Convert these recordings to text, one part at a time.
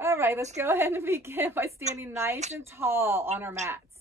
All right, let's go ahead and begin by standing nice and tall on our mats.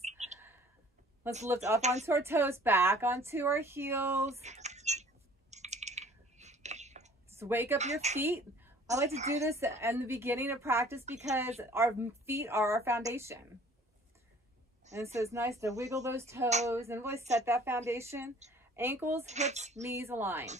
Let's lift up onto our toes, back onto our heels. Just wake up your feet. I like to do this in the beginning of practice because our feet are our foundation. And so it's nice to wiggle those toes and really set that foundation. Ankles, hips, knees aligned.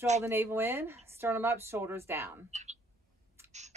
Draw the navel in, sternum up, shoulders down.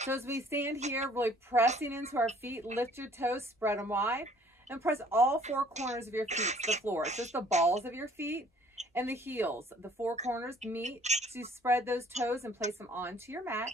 So as we stand here, really pressing into our feet, lift your toes, spread them wide, and press all four corners of your feet to the floor. It's Just the balls of your feet and the heels. The four corners meet to spread those toes and place them onto your mat.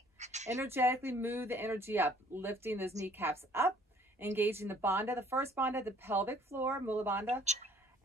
Energetically move the energy up, lifting those kneecaps up, engaging the bandha, the first bandha, the pelvic floor, mula bandha.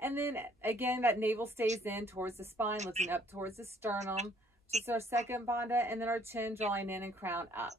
And then again, that navel stays in towards the spine, lifting up towards the sternum. Just our second bandha, and then our chin drawing in and crown up.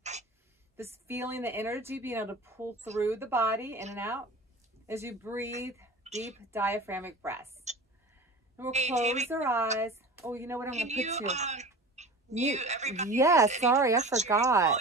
Just feeling the energy, being able to pull through the body in and out as you breathe deep diaphragmic breaths. And we'll close Jamie, our eyes. Oh, you know what I'm going to put you. Um, mute Yes, sorry, I forgot.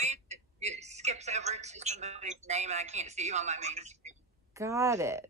It skips over to somebody's name and I can't see you on my main screen. Got it.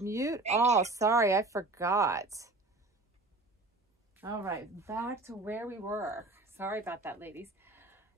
Mute all. Sorry, I forgot. All right, back to where we were. Sorry about that, ladies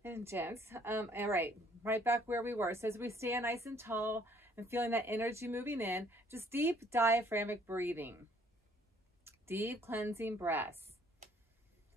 and gents. Um, all right, right back where we were. So as we stand nice and tall and feeling that energy moving in, just deep diaphragmic breathing. Deep cleansing breaths.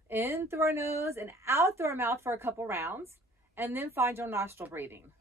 In through our nose and out through our mouth for a couple rounds. And then find your nostril breathing.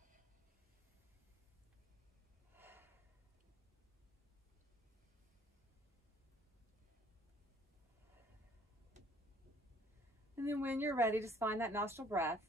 And then when you're ready, just find that nostril breath.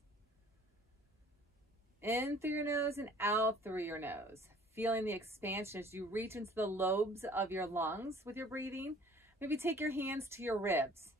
In through your nose and out through your nose. Feeling the expansion as you reach into the lobes of your lungs with your breathing. Maybe take your hands to your ribs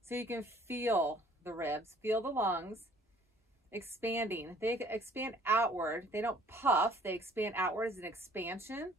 so you can feel the ribs, feel the lungs expanding. They expand outward. They don't puff. They expand outward as an expansion.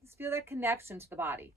Just feel that connection to the body.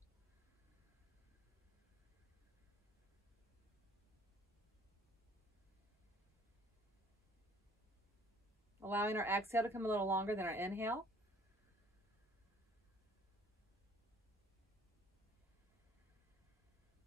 Allowing our exhale to come a little longer than our inhale.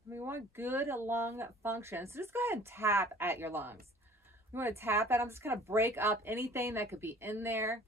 We want good lung function. So just go ahead and tap at your lungs. You want to tap at them, just kind of break up anything that could be in there.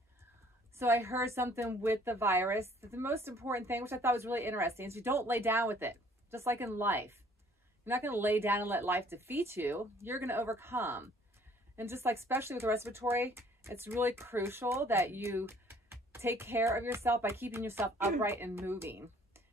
So I heard something with the virus. The most important thing, which I thought was really interesting, is you don't lay down with it, just like in life. You're not going to lay down and let life defeat you. You're going to overcome. And just like, especially with the respiratory, it's really crucial that you take care of yourself by keeping yourself mm. upright and moving.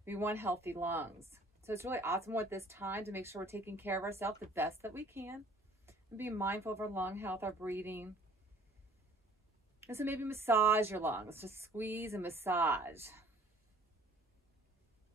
We want healthy lungs. So it's really awesome at this time to make sure we're taking care of ourselves the best that we can and be mindful of our lung health, our breathing. And so maybe massage your lungs, just squeeze and massage.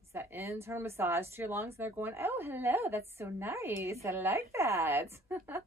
It's that internal massage to your lungs. And they're going, oh, hello, that's so nice. I like that.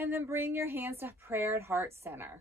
And then bring your hands to prayer at heart center.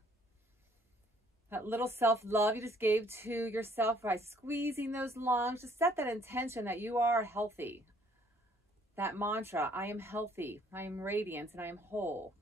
That little self-love you just gave to yourself by squeezing those lungs. Just set that intention that you are healthy. That mantra, I am healthy, I am radiant, and I am whole.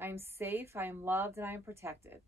I am safe, I am loved, and I am protected.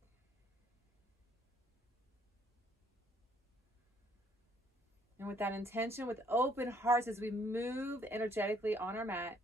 And with that intention, with open hearts, as we move energetically on our mat,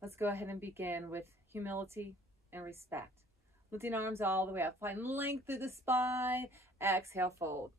Let's go ahead and begin with humility and respect. Lifting arms all the way up. Find length through the spine. Exhale, fold.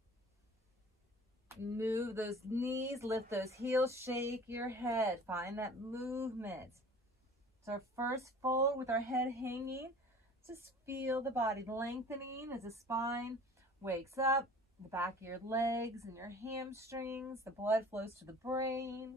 Move those knees, lift those heels, shake your head. Find that movement. So our first fold with our head hanging. Just feel the body lengthening as the spine wakes up. The back of your legs and your hamstrings. The blood flows to the brain.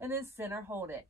And then center hold it.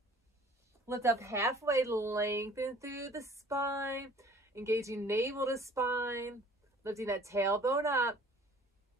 Lift up halfway, lengthen through the spine, engaging navel to spine, lifting that tailbone up,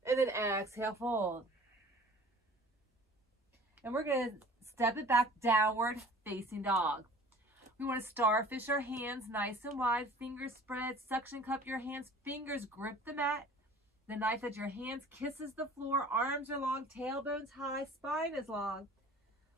and then exhale, fold. And we're to step it back downward, facing dog. We want to starfish our hands nice and wide, fingers spread, suction cup your hands, fingers grip the mat. The knife at your hands kisses the floor, arms are long, tailbones high, spine is long.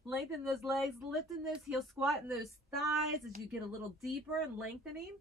Lengthen those legs, lifting those heels, squatting those thighs as you get a little deeper and lengthening.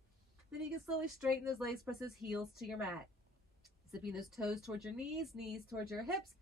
Then you can slowly straighten those legs, press those heels to your mat. Zipping those toes towards your knees, knees towards your hips,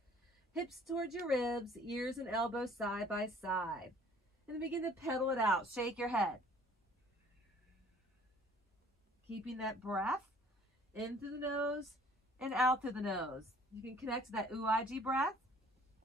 hips towards your ribs, ears and elbows side by side. And then begin to pedal it out. Shake your head. Keeping that breath in through the nose and out through the nose. You can connect to that Ujjayi breath,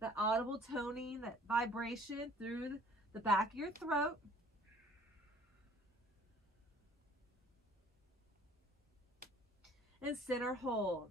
that audible toning, that vibration through the back of your throat. And center hold.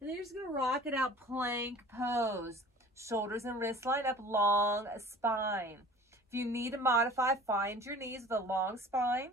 And then you're just going to rock it out plank pose. Shoulders and wrists line up, long spine. If you need to modify, find your knees with a long spine.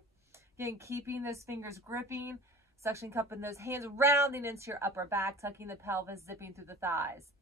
Again, keeping those fingers gripping, suction cupping those hands, rounding into your upper back, tucking the pelvis, zipping through the thighs.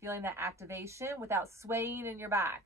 Feeling that activation without swaying in your back.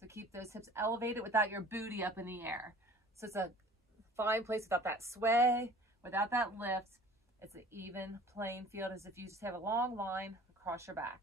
So keep those hips elevated without your booty up in the air. So it's a fine place without that sway, without that lift. It's an even playing field as if you just have a long line across your back.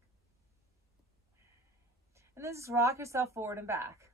And then just rock yourself forward and back.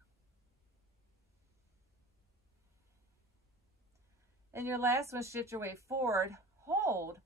And your last one, shift your weight forward, hold.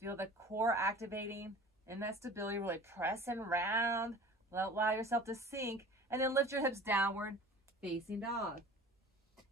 Feel the core activating and that stability, really pressing round. Allow yourself to sink and then lift your hips downward, facing dog.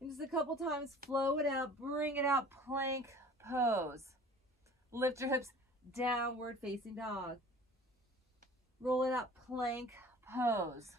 And just a couple times, flow it out, bring it out, plank pose. Lift your hips downward, facing dog. Roll it up, plank pose.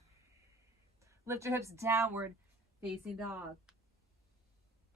Lift your hips downward, facing dog.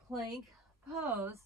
Plank pose.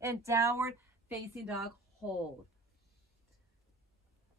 And downward facing dog, hold.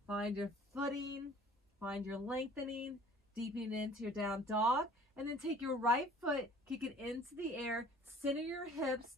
Find your footing, find your lengthening, deepening into your down dog, and then take your right foot, kick it into the air, center your hips,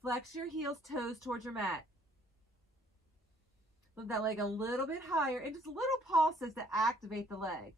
flex your heels, toes towards your mat. Lift that leg a little bit higher and just little pulses to activate the leg.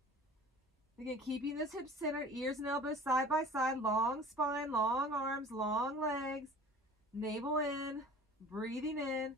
Again, keeping those hips centered, ears and elbows side by side, long spine, long arms, long legs, navel in, breathing in,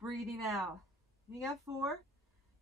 breathing out. You got four,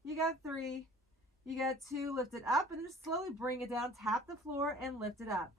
you got three, you got two, lift it up and just slowly bring it down, tap the floor and lift it up.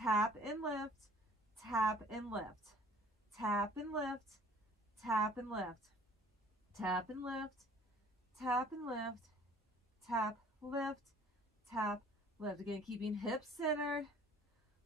Tap and lift, tap and lift, tap and lift, tap and lift. Tap and lift, tap and lift, tap, lift, tap, lift. Again, keeping hips centered,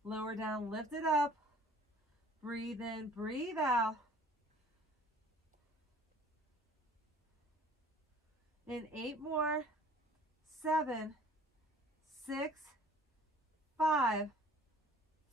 lower down, lift it up, breathe in, breathe out. In eight more, seven, six, five,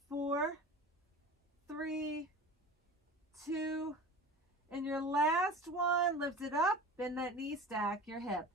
four, three, two, and your last one, lift it up, bend that knee, stack your hip.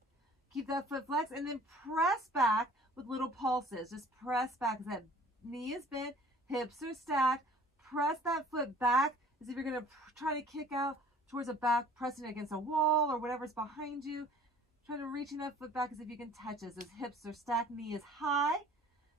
Keep that foot flexed and then press back with little pulses. Just press back as that knee is bent, hips are stacked. Press that foot back as if you're going to try to kick out towards a back, pressing against a wall or whatever's behind you. Try to reaching that foot back as if you can touch it. Those hips are stacked, knee is high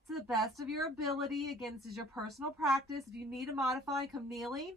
to the best of your ability. Again, this is your personal practice. If you need to modify, come kneeling.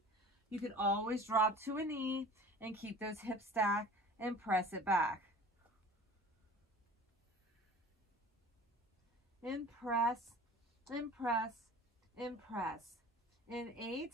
You can always drop to a knee and keep those hips stacked and press it back. And press, and press, and press. In eight,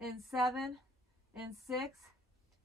in seven, in six,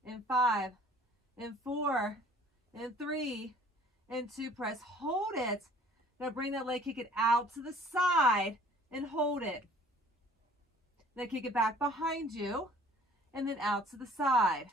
in five, in four, in three, in two, press. Hold it. Now bring that leg, kick it out to the side and hold it. Then kick it back behind you and then out to the side.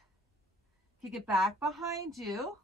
Kick it back behind you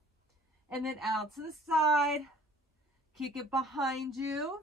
and then out to the side. Kick it behind you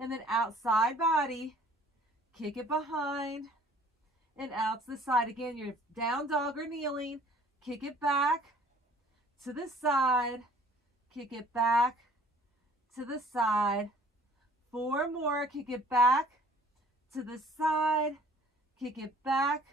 and then outside body. Kick it behind and out to the side. Again, you're down dog or kneeling. Kick it back to the side. Kick it back to the side. Four more. Kick it back to the side. Kick it back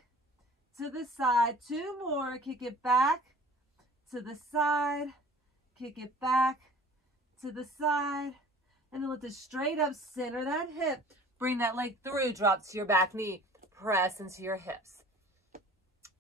to the side. Two more. Kick it back to the side. Kick it back to the side. And then lift it straight up, center that hip. Bring that leg through, drop to your back knee. Press into your hips.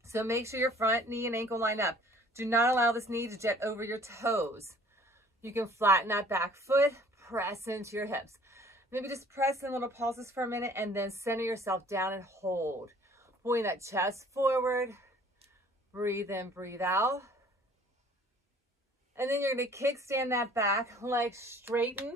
So make sure your front knee and ankle line up. Do not allow this knee to jet over your toes. You can flatten that back foot, press into your hips. Maybe just press in little pulses for a minute and then center yourself down and hold. Pulling that chest forward. Breathe in, breathe out. And then you're going to kickstand that back leg, straighten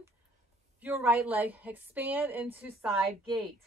your right leg, expand into side gate.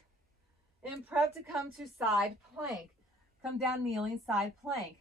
And prep to come to side plank. Come down kneeling side plank.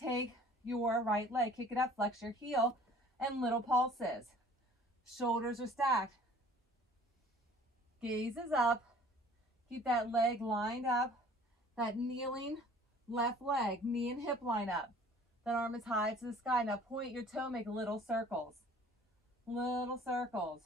Take your right leg, kick it up, flex your heel, and little pulses. Shoulders are stacked. Gaze is up. Keep that leg lined up. That kneeling left leg, knee and hip line up. That arm is high to the sky. Now point your toe, make little circles. Little circles.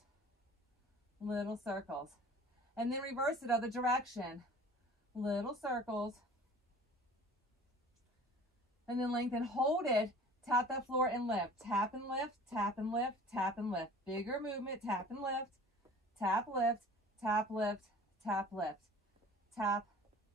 Little circles. And then reverse it other direction. Little circles. And then lengthen, hold it, tap that floor and lift. Tap and lift, tap and lift, tap and lift. Bigger movement, tap and lift, tap, lift, tap, lift, tap, lift. Tap,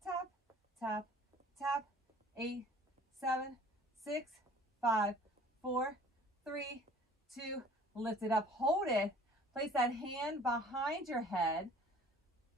tap, tap, tap. Eight, seven, six, five, four, three, two. Lift it up, hold it. Place that hand behind your head.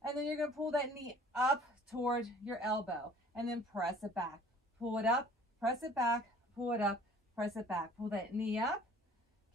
And then you're going to pull that knee up toward your elbow. And then press it back. Pull it up, press it back, pull it up, press it back. Pull that knee up.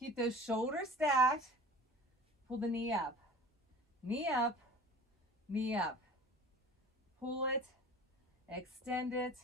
Keep those shoulders stacked. Pull the knee up. Knee up, knee up. Pull it, extend it,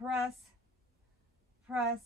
press, press.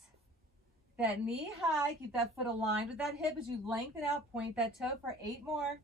That knee high, keep that foot aligned with that hip as you lengthen out. Point that toe for eight more,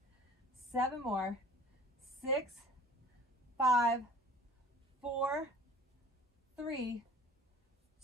seven more, six, five, four, three,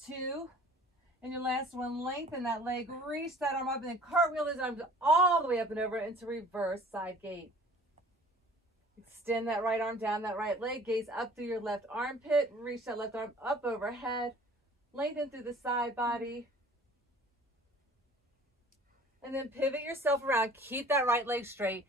two, and your last one, lengthen that leg, reach that arm up, and then cartwheel those arms all the way up and over into reverse side gate. Extend that right arm down that right leg, gaze up through your left armpit, reach that left arm up overhead, lengthen through the side body. And then pivot yourself around, keep that right leg straight,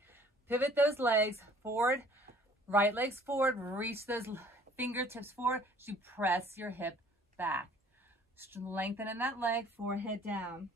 pivot those legs forward, right legs forward, reach those fingertips forward as you press your hip back. Lengthening that leg, forehead down.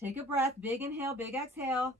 Take a breath, big inhale, big exhale.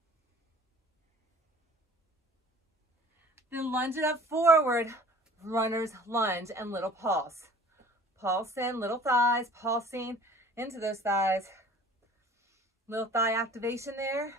Then lunge it up forward, runner's lunge and little pulse. Pulse in, little thighs, pulsing into those thighs. Little thigh activation there.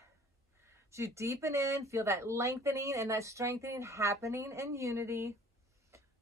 As you deepen in, feel that lengthening and that strengthening happening in unity.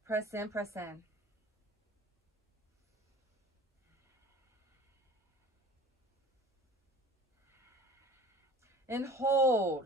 Press in, press in. And hold.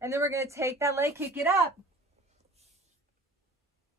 And then we're going to take that leg, kick it up.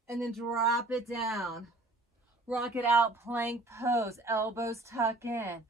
And then drop it down. Rock it out, plank pose, elbows tuck in.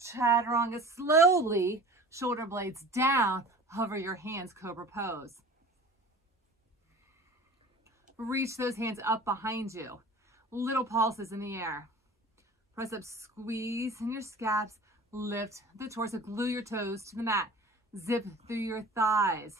Chaturanga slowly, shoulder blades down, hover your hands, cobra pose. Reach those hands up behind you. Little pulses in the air. Press up, squeeze in your scaps, lift the torso, glue your toes to the mat. Zip through your thighs.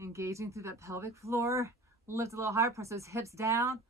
Engaging through that pelvic floor. Lift a little higher, press those hips down.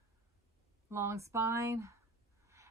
Long spine.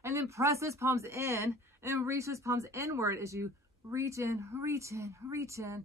And then press those palms in and reach those palms inward as you reach in, reach in, reach in.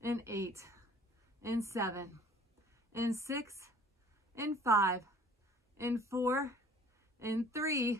In eight, in seven, in six, in five, in four, in three,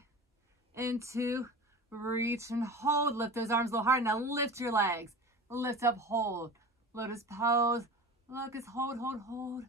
in two, reach and hold. Lift those arms a little hard. Now lift your legs. Lift up, hold. Lotus pose. Locust, hold, hold, hold.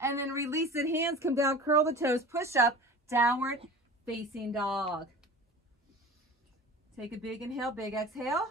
And then release it. Hands come down, curl the toes, push up, downward facing dog. Take a big inhale, big exhale.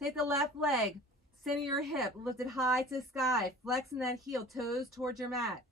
Take the left leg, center your hip, lift it high to the sky, flexing that heel, toes towards your mat.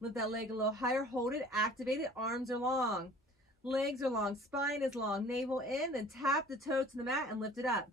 Lift that leg a little higher, hold it, activate it, arms are long. Legs are long, spine is long, navel in, then tap the toe to the mat and lift it up.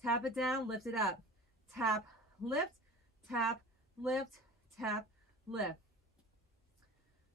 Tap it down, lift it up. Tap, lift, tap, lift, tap, lift.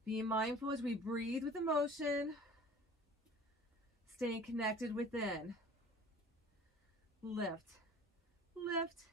Be mindful as we breathe with emotion. Staying connected within. Lift, lift,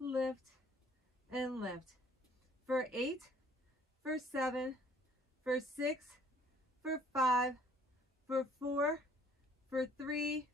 lift, and lift. For eight, for seven, for six, for five, for four, for three,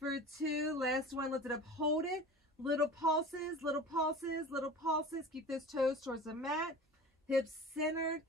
for two. Last one, lift it up, hold it. Little pulses, little pulses, little pulses. Keep those toes towards the mat. Hips centered.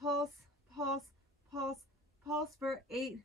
Pulse, pulse, pulse, pulse for eight,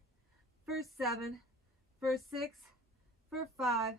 for seven, for six, for five,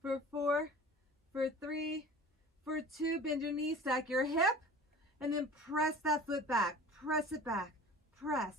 for four, for three, for two. Bend your knee, stack your hip, and then press that foot back. Press it back. Press.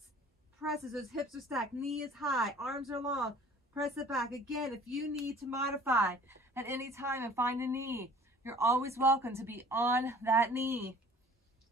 Press as those hips are stacked. Knee is high. Arms are long. Press it back. Again, if you need to modify at any time and find a knee, you're always welcome to be on that knee.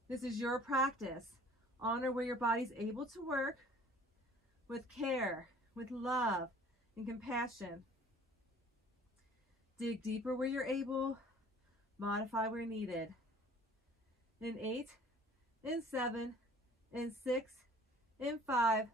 This is your practice. Honor where your body's able to work with care, with love and compassion. Dig deeper where you're able, modify where needed. In eight, in seven, in six, in five,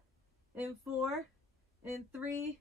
in four, in three,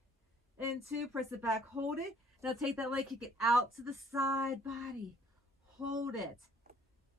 in two. Press it back, hold it. Now take that leg, kick it out to the side body. Hold it.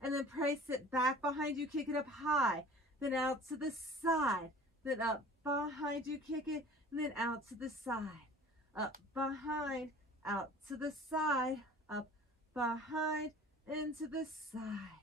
And then place it back behind you, kick it up high. Then out to the side. Then up behind you, kick it. And then out to the side. Up behind, out to the side. Up behind, into the side.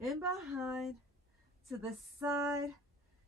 In behind, to the side.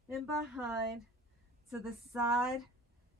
In behind, to the side.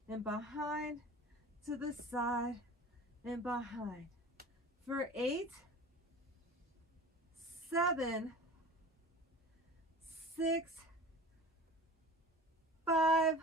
In behind, to the side. And behind. For eight, seven, six, five,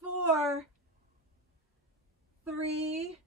four, three,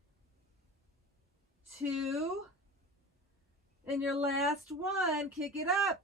two, and your last one, kick it up.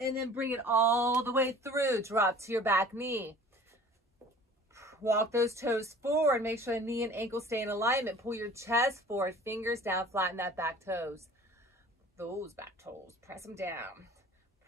And then bring it all the way through. Drop to your back knee. Walk those toes forward. Make sure the knee and ankle stay in alignment. Pull your chest forward. Fingers down. Flatten that back toes. Those back toes. Press them down.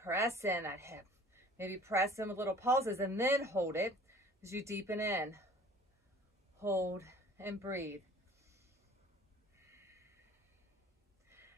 Press in that hip. Maybe press them with little pulses and then hold it as you deepen in. Hold and breathe.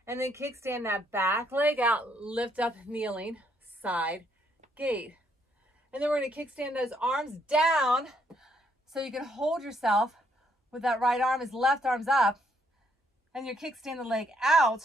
And then kickstand that back leg out, lift up kneeling, side gate. And then we're gonna kickstand those arms down so you can hold yourself with that right arm as left arm's up. And you kickstand the leg out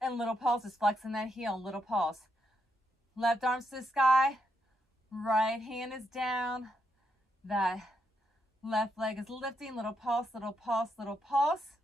and little pulses, flexing that heel, little pulse. Left arm's to the sky, right hand is down. That left leg is lifting, little pulse, little pulse, little pulse.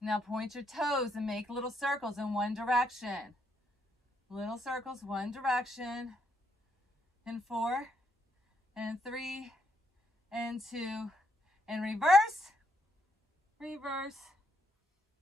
Now point your toes and make little circles in one direction. Little circles, one direction. And four, and three, and two, and reverse, reverse,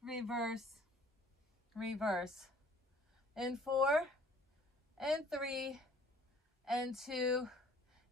reverse, reverse. And four, and three, and two,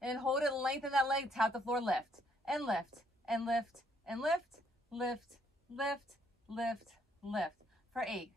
and hold it, lengthen that leg, tap the floor, lift, and lift, and lift, and lift, lift, lift, lift, lift. For eight,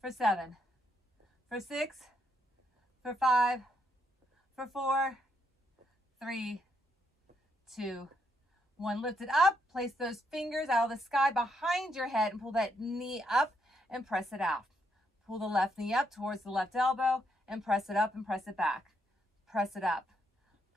for seven, for six, for five, for four, three, two, one. Lift it up. Place those fingers out of the sky behind your head and pull that knee up and press it out. Pull the left knee up towards the left elbow and press it up and press it back. Press it up.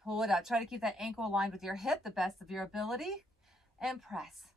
Pull it up. Try to keep that ankle aligned with your hip the best of your ability. And press.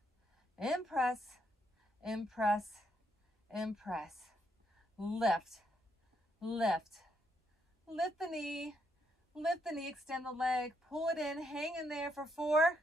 Impress. Impress. Impress. Lift. Lift. Lift the knee. Lift the knee. Extend the leg. Pull it in. Hang in there for four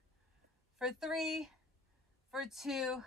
for three, for two.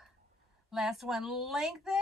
Last one, lengthen,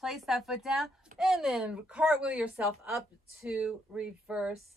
place that foot down, and then cartwheel yourself up to reverse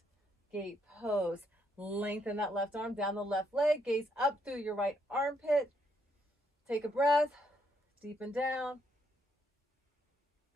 gate pose. Lengthen that left arm down the left leg, gaze up through your right armpit. Take a breath, deepen down.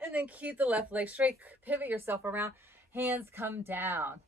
And then keep the left leg straight, pivot yourself around, hands come down.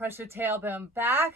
Press your tailbone back,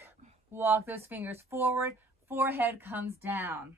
walk those fingers forward, forehead comes down.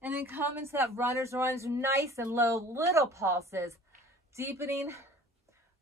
And then come into that runner's lunge, nice and low, little pulses. deepening,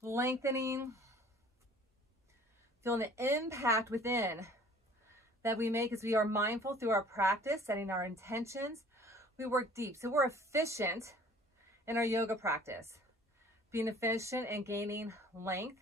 lengthening, feeling the impact within that we make as we are mindful through our practice, setting our intentions. We work deep. So we're efficient in our yoga practice, being efficient and gaining length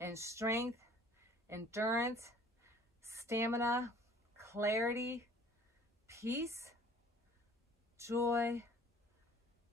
and strength, endurance, stamina, clarity, peace, joy,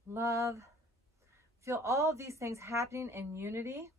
love. Feel all of these things happening in unity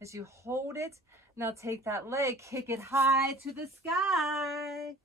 as you hold it. Now take that leg, kick it high to the sky.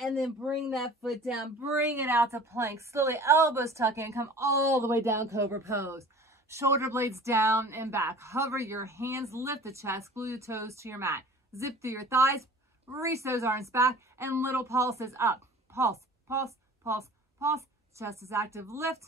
And then bring that foot down. Bring it out to plank. Slowly, elbows tuck in. Come all the way down, cobra pose. Shoulder blades down and back. Hover your hands, lift the chest, glue your toes to your mat. Zip through your thighs, reach those arms back, and little pulses up. Pulse, pulse, pulse, pulse. Chest is active. Lift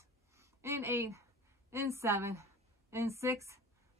in eight, in seven, in six,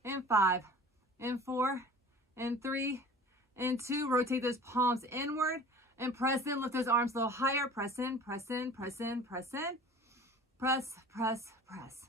in five, in four, in three, in two. Rotate those palms inward and press in. Lift those arms a little higher. Press in, press in, press in, press in. Press, press, press.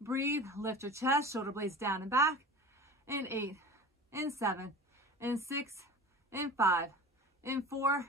Breathe. Lift your chest. Shoulder blades down and back. In eight, in seven, in six, in five, in four,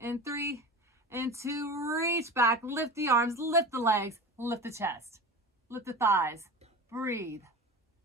in three, in two. Reach back. Lift the arms. Lift the legs. Lift the chest. Lift the thighs. Breathe.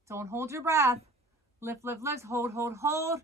Don't hold your breath. Lift, lift, lift. Hold, hold, hold.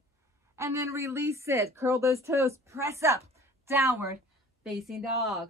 And then release it. Curl those toes. Press up. Downward. Facing dog.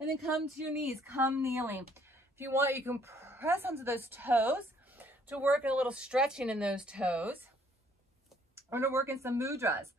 And then come to your knees. Come kneeling. If you want, you can press onto those toes to work a little stretching in those toes. We're to work in some mudras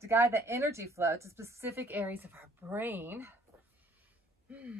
to guide the energy flow to specific areas of our brain. Hmm.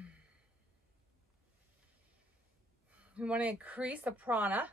We want to increase the prana,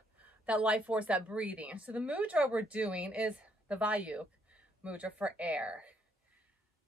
that life force, that breathing. So the mudra we're doing is the Vayu mudra for air.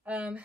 Um,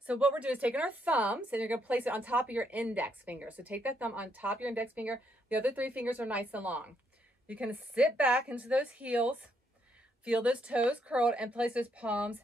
so what we're doing is taking our thumbs and you're going to place it on top of your index finger. So take that thumb on top of your index finger. The other three fingers are nice and long. You can sit back into those heels, feel those toes curled, and place those palms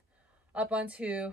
up onto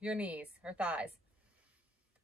your knees or thighs.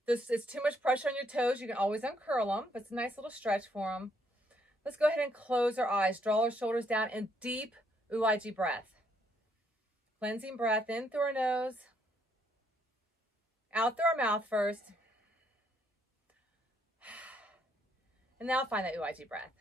This is too much pressure on your toes. You can always uncurl them, but it's a nice little stretch for them. Let's go ahead and close our eyes. Draw our shoulders down and deep Ujjayi breath. Cleansing breath in through our nose, out through our mouth first. And now find that Ujjayi breath.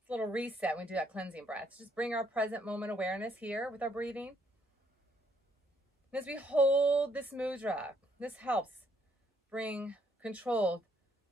It's a little reset when we do that cleansing breath. Just bring our present moment awareness here with our breathing. And as we hold this mudra, this helps bring control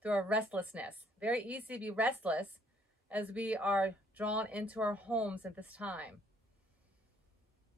through our restlessness. Very easy to be restless as we are drawn into our homes at this time.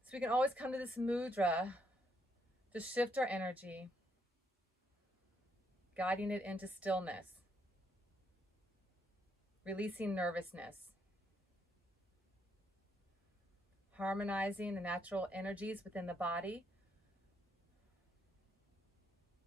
So we can always come to this mudra to shift our energy, guiding it into stillness, releasing nervousness, harmonizing the natural energies within the body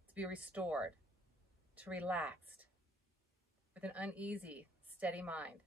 to be restored, to relaxed, with an uneasy, steady mind.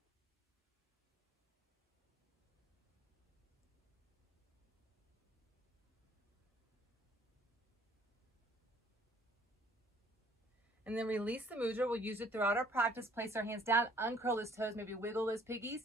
And then release the mudra. We'll use it throughout our practice. Place our hands down, uncurl those toes, maybe wiggle those piggies.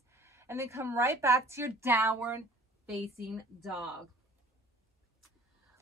And then come right back to your downward facing dog.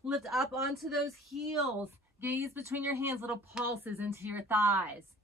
Lift up onto those heels. Gaze between your hands, little pulses into your thighs.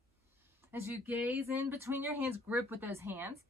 As you gaze in between your hands, grip with those hands.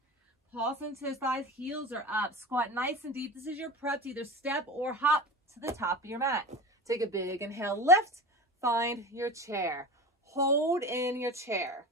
Pulse into those thighs, heels are up. Squat nice and deep. This is your prep to either step or hop to the top of your mat. Take a big inhale, lift, find your chair. Hold in your chair.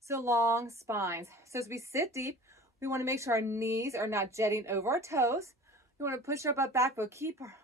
So long spines. So as we sit deep, we want to make sure our knees are not jetting over our toes. We want to push up our back, but keep our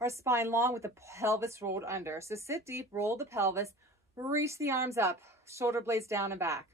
our spine long with the pelvis rolled under. So sit deep, roll the pelvis, reach the arms up, shoulder blades down and back.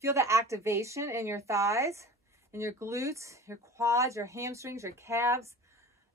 Feel the activation in your thighs, in your glutes, your quads, your hamstrings, your calves.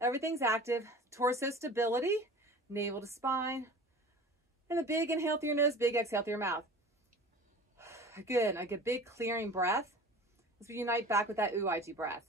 Everything's active. Torso stability, navel to spine. And a big inhale through your nose, big exhale through your mouth. Good. Like a big clearing breath as we unite back with that Ujjayi breath.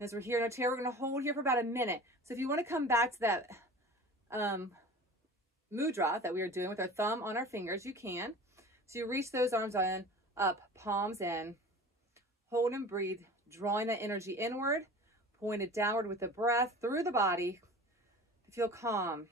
As we're here in our chair, we're going to hold here for about a minute. So if you want to come back to that um, mudra that we are doing with our thumb on our fingers, you can. So you reach those arms in, up, palms in, hold and breathe, drawing that energy inward, pointed downward with the breath through the body to feel calm.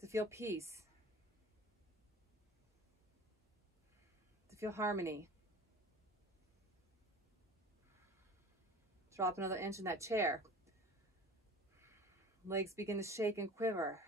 To feel peace. To feel harmony. Drop another inch in that chair. Legs begin to shake and quiver.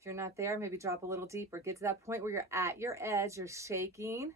If you're not there, maybe drop a little deeper. Get to that point where you're at your edge, you're shaking,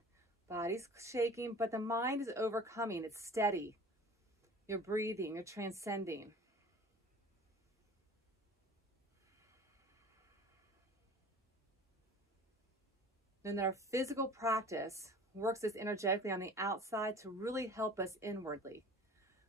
body's shaking, but the mind is overcoming. It's steady. You're breathing, you're transcending. Then our physical practice works as energetically on the outside to really help us inwardly.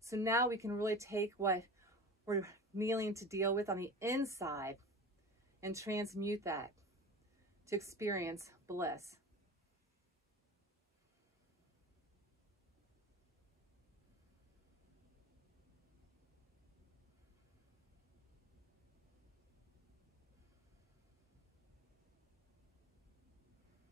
So now we can really take what we're kneeling to deal with on the inside and transmute that to experience bliss.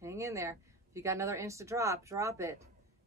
Hang in there. If you got another inch to drop, drop it.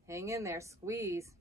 Hang in there, squeeze.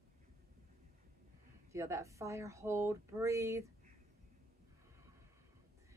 Feel that fire, hold, breathe.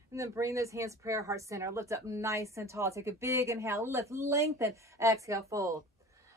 And then bring those hands prayer heart center. Lift up nice and tall. Take a big inhale, lift, lengthen. Exhale, fold.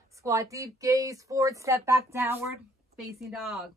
Squat deep, gaze forward, step back downward, facing dog.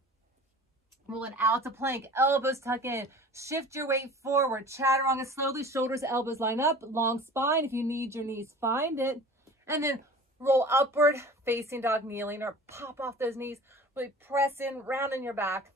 Rolling out to plank, elbows tuck in. Shift your weight forward. Chaturanga slowly, shoulders, elbows line up. Long spine. If you need your knees, find it. And then roll upward, facing dog kneeling, or pop off those knees. Really press in, round in your back.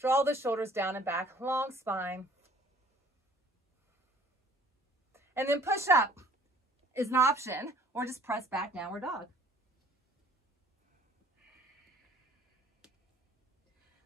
Draw the shoulders down and back, long spine. And then push up is an option, or just press back downward dog.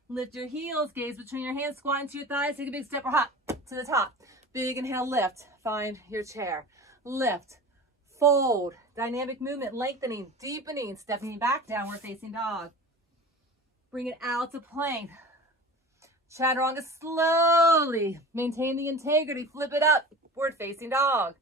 Lift your heels, gaze between your hands, squat into your thighs, take a big step or hop to the top. Big inhale, lift, find your chair. Lift, fold, dynamic movement, lengthening, deepening, stepping back, downward facing dog. Bring it out to plank. Chaturanga slowly. Maintain the integrity. Flip it up. Forward facing dog.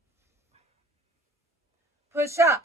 Push up.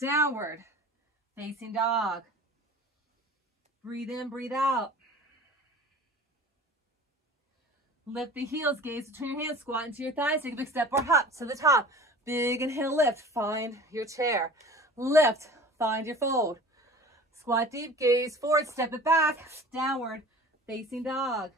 Downward facing dog. Breathe in, breathe out. Lift the heels, gaze between your hands, squat into your thighs, take a big step or hop to the top. Big inhale, lift, find your chair. Lift, find your fold. Squat deep, gaze forward, step it back, downward, facing dog.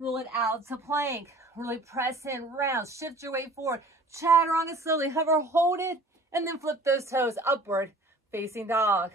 Roll it out to plank. Really press in, round, shift your weight forward. Chaturanga it slowly, hover, hold it, and then flip those toes upward, facing dog.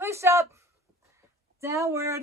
Push up, downward,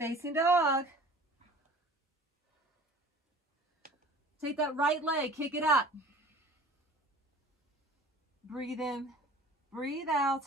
facing dog. Take that right leg, kick it up. Breathe in, breathe out.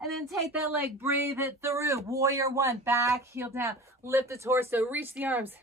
And then take that leg, breathe it through. Warrior one, back, heel down. Lift the torso, reach the arms.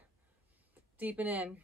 Deepen in.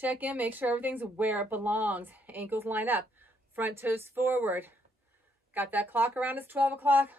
Check in, make sure everything's where it belongs. Ankles line up, front toes forward. Got that clock around us, 12 o'clock.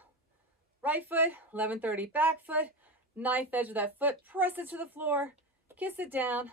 Right foot, 11.30 back foot. Knife edge of that foot, press it to the floor, kiss it down.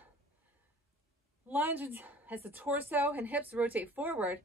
Lunge as the torso and hips rotate forward.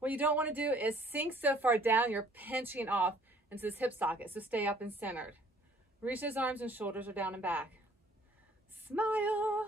What you don't want to do is sink so far down, you're pinching off into this hip socket. So stay up and centered. Reach those arms and shoulders are down and back. Smile.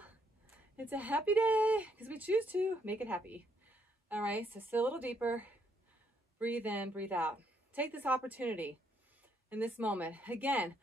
It's a happy day because we choose to make it happy. All right, so sit a little deeper. Breathe in, breathe out. Take this opportunity in this moment. Again,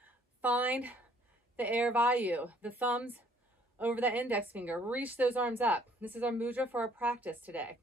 find the air vayu, the thumbs over the index finger. Reach those arms up. This is our mudra for our practice today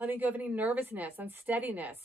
letting go of any nervousness, unsteadiness,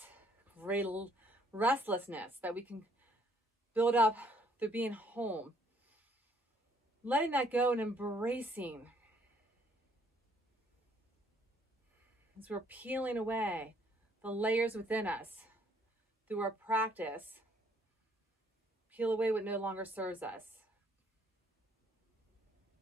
restlessness that we can build up through being home. Letting that go and embracing as we're peeling away the layers within us through our practice. Peel away what no longer serves us.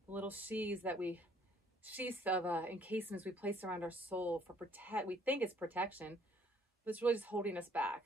The little sheaths that we sheaths of uh, encasements we place around our soul for protect. We think it's protection, But it's really just holding us back.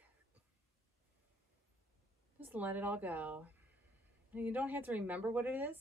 Just let it all go. And you don't have to remember what it is.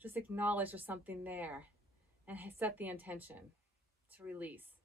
Just acknowledge there's something there and set the intention to release.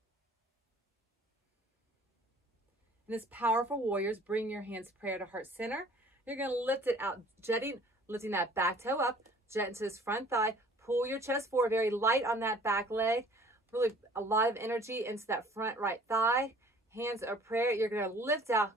And as powerful warriors, bring your hands prayer to heart center. You're going to lift it out, jetting, lifting that back toe up, this front thigh. Pull your chest forward, very light on that back leg. Really a lot of energy into that front right thigh. Hands are prayer. You're going to lift out,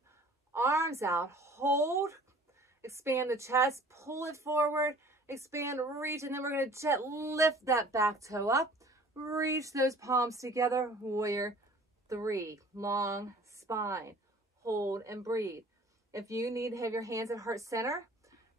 arms out, hold, expand the chest, pull it forward, expand, reach, and then we're going to jet lift that back toe up. Reach those palms together. Warrior three. Long spine. Hold and breathe. If you need to have your hands at heart center,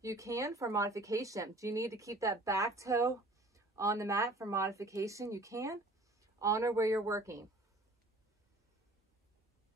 you can for modification. Do you need to keep that back toe on the mat for modification? You can. Honor where you're working.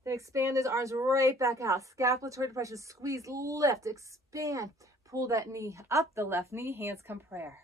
Then expand those arms right back out. Scapulatory depression. Squeeze, lift, expand. Pull that knee up, the left knee. Hands come prayer.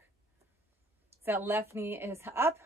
So that left knee is up.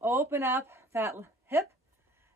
Open up that hip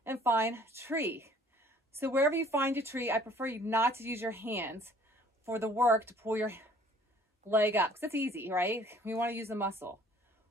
and find tree. So wherever you find your tree, I prefer you not to use your hands for the work to pull your leg up because it's easy, right? We want to use the muscle.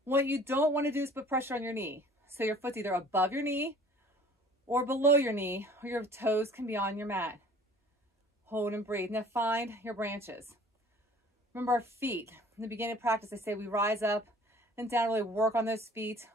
What you don't want to do is put pressure on your knee. So your foot's either above your knee or below your knee, or your toes can be on your mat. Hold and breathe. Now find your branches. Remember our feet. In the beginning of practice, I say we rise up and down, really work on those feet.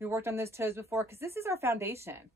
We worked on those toes before because this is our foundation.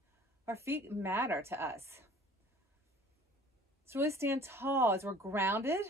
Our feet matter to us. So really stand tall as we're grounded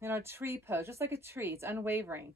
in our tree pose, just like a tree. It's unwavering.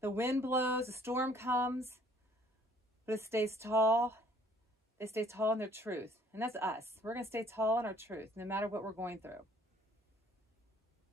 The wind blows, the storm comes, but it stays tall. They stay tall in their truth. And that's us. We're going to stay tall in our truth, no matter what we're going through.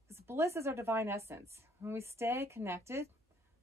Because bliss is our divine essence. When we stay connected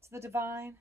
to the divine,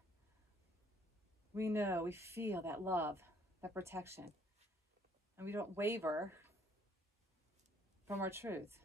we know, we feel that love, that protection. And we don't waver from our truth.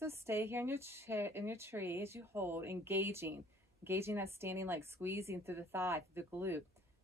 So stay here in your chair, in your tree as you hold, engaging, engaging that standing leg, squeezing through the thigh, through the glute,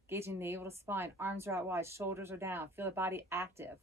engaging navel to spine, arms are out wide, shoulders are down. Feel the body active.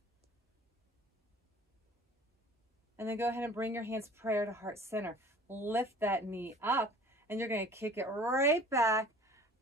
And then go ahead and bring your hands prayer to heart center. Lift that knee up, and you're going to kick it right back,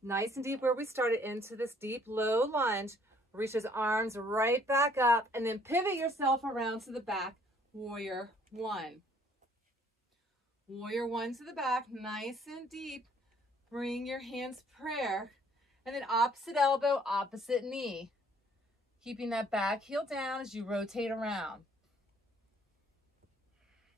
nice and deep where we started into this deep low lunge. Reach those arms right back up, and then pivot yourself around to the back. Warrior one. Warrior one to the back, nice and deep. Bring your hands prayer. And then opposite elbow, opposite knee. Keeping that back heel down as you rotate around.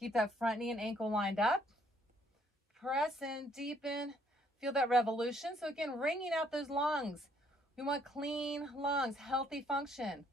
Keep that front knee and ankle lined up. Press in, deepen. Feel that revolution. So again, wringing out those lungs. We want clean lungs, healthy function.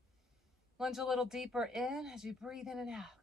Lunge a little deeper in as you breathe in and out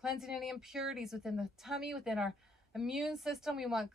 cleansing any impurities within the tummy, within our immune system. We want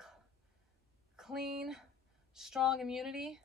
clean, strong immunity.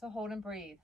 So hold and breathe.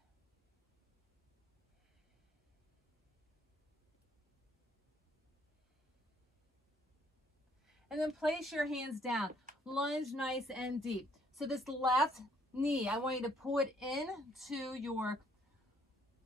And then place your hands down. Lunge nice and deep. So this left knee, I want you to pull it into your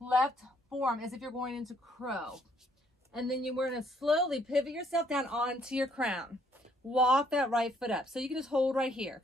left forearm as if you're going into crow. And then you're going to slowly pivot yourself down onto your crown. Walk that right foot up. So you can just hold right here.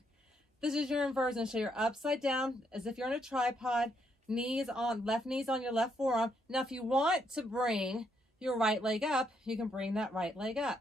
This is your inversion. So you're upside down as if you're on a tripod. Knees on, left knees on your left forearm. Now if you want to bring your right leg up, you can bring that right leg up.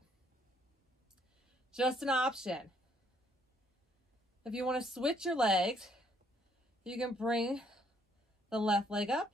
Just an option. If you want to switch your legs, you can bring the left leg up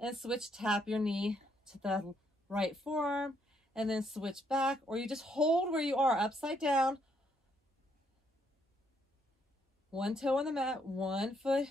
and switch, tap your knee to the right forearm, and then switch back, or you just hold where you are upside down. One toe on the mat, one foot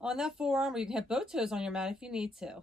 on that forearm, or you can have both toes on your mat if you need to.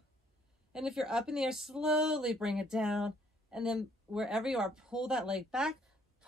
And if you're up in the air, slowly bring it down. And then wherever you are, pull that leg back,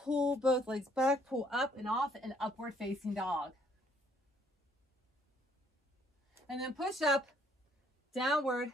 pull both legs back, pull up and off, and upward facing dog. And then push up, downward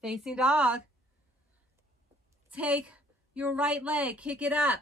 facing dog. Take your right leg, kick it up.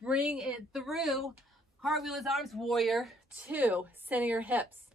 Bring it through. Cartwheel his arms, warrior two. Center your hips.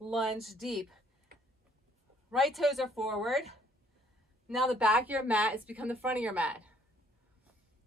Lunge deep. Right toes are forward. Now the back of your mat has become the front of your mat.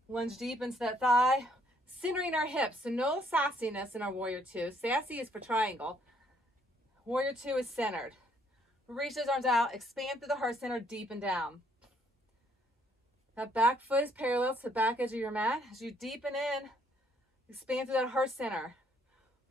Lunge deep into that thigh, centering our hips. So no sassiness in our warrior two. Sassy is for triangle. Warrior two is centered. Reach those arms out, expand through the heart center, deep and down. That back foot is parallel to the back edge of your mat. As you deepen in, expand through that heart center.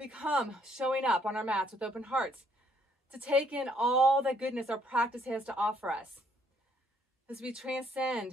We come showing up on our mats with open hearts to take in all the goodness our practice has to offer us. As we transcend,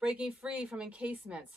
breaking free from encasements,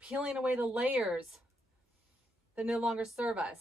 peeling away the layers that no longer serve us.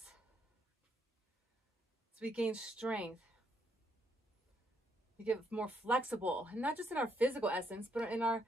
As we gain strength, we get more flexible, and not just in our physical essence, but in our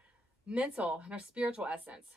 mental and our spiritual essence.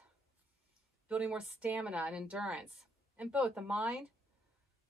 Building more stamina and endurance in both the mind,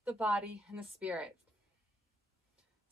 the body, and the spirit.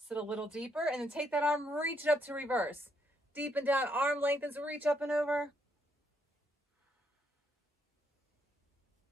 Sit a little deeper and then take that arm, reach it up to reverse. Deepen down, arm lengthens, reach up and over.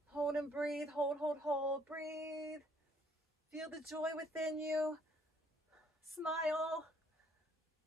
Hold and breathe, hold, hold, hold, breathe. Feel the joy within you. Smile.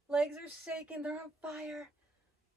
Legs are shaking, they're on fire.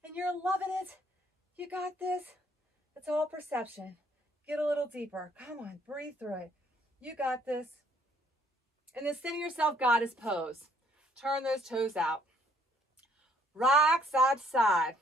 And you're loving it. You got this. It's all perception. Get a little deeper. Come on, breathe through it. You got this. And then send yourself goddess pose. Turn those toes out. Rock side to side.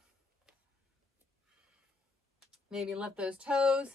Maybe lift those toes.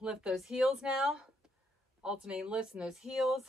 Lift those heels now. Alternating lifts in those heels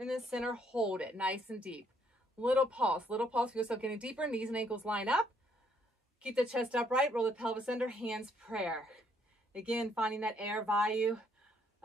in the center, hold it nice and deep. Little pulse, little pulse, feel yourself getting deeper, knees and ankles line up. Keep the chest upright, roll the pelvis under, hands prayer. Again, finding that air vayu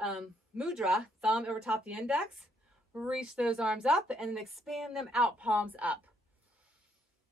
um, mudra, thumb over top the index. Reach those arms up and then expand them out, palms up.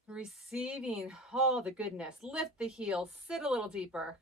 Receiving all the goodness. Lift the heels, sit a little deeper.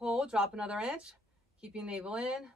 Hold, drop another inch. Keeping navel in.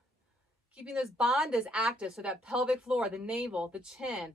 Keeping those bandhas active, so that pelvic floor, the navel, the chin.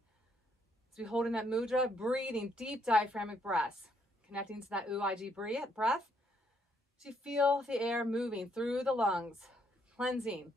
As we hold in that mudra, breathing deep diaphragmatic breaths. Connecting to that Ujjayi breath. To feel the air moving through the lungs, cleansing,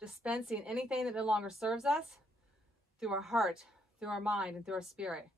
dispensing anything that no longer serves us through our heart, through our mind, and through our spirit.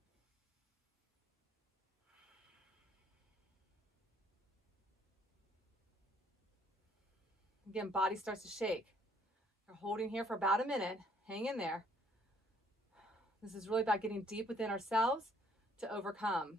Again, body starts to shake. You're holding here for about a minute. Hang in there. This is really about getting deep within ourselves to overcome.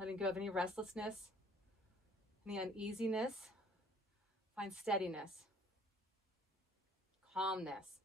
Letting go of any restlessness, any uneasiness. Find steadiness, calmness,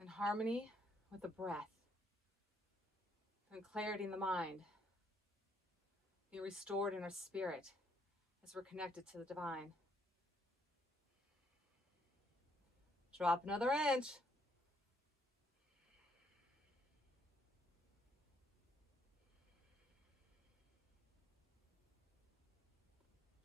and harmony with the breath, and clarity in the mind be restored in our spirit as we're connected to the divine. Drop another inch.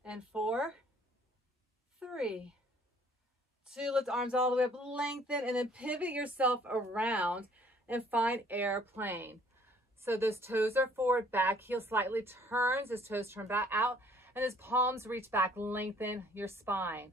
And four, three, two, lift arms all the way up, lengthen, and then pivot yourself around and find airplane. So those toes are forward, back heel slightly turns, his toes turn back out, and his palms reach back, lengthen your spine.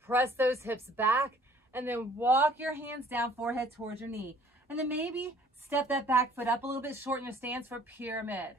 Press those hips back, and then walk your hands down, forehead towards your knee. And then maybe step that back foot up a little bit, shorten your stance for pyramid.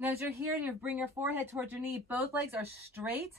Now as you're here and you bring your forehead towards your knee, both legs are straight.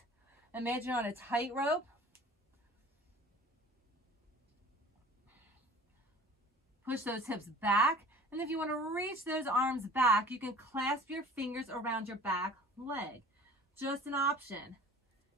Imagine on a tightrope. Push those hips back and if you want to reach those arms back, you can clasp your fingers around your back leg. Just an option.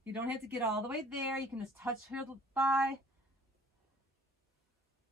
You don't have to get all the way there. You can just touch your thigh.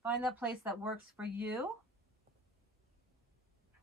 Find that place that works for you.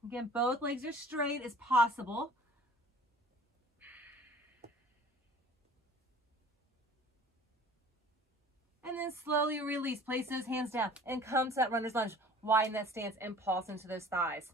Again, both legs are straight as possible. And then slowly release. Place those hands down and come to that runner's lunge widen that stance and pulse into those thighs.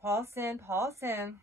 Pulse in, pulse in.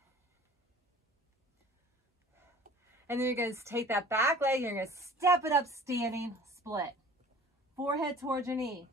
And then you're going to take that back leg, you're going to step it up standing, split. Forehead towards your knee.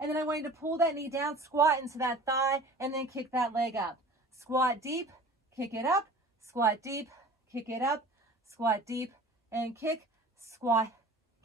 And then I want you to pull that knee down, squat into that thigh, and then kick that leg up. Squat deep, kick it up, squat deep, kick it up, squat deep, and kick, squat,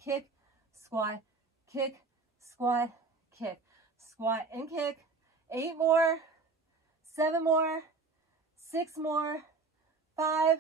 kick, squat, kick, squat, kick, squat, and kick. Eight more, seven more, six more, five,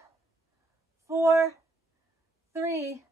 four, three,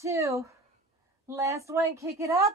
two, last one, kick it up,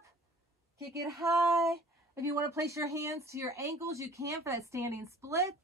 kick it high. If you want to place your hands to your ankles, you can for that standing split.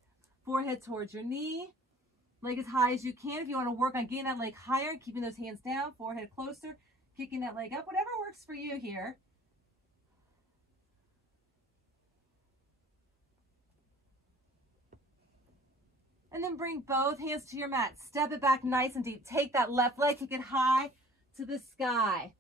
Forehead towards your knee. Leg as high as you can. If you want to work on getting that leg higher, keeping those hands down, forehead closer, kicking that leg up, whatever works for you here. And then bring both hands to your mat. Step it back nice and deep. Take that left leg, kick it high to the sky.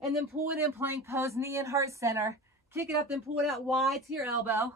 And then pull it in plank pose, knee and heart center. Kick it up, then pull it out wide to your elbow.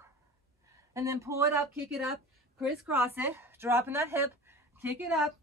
And then pull it up, kick it up, crisscross it, dropping that hip, kick it up,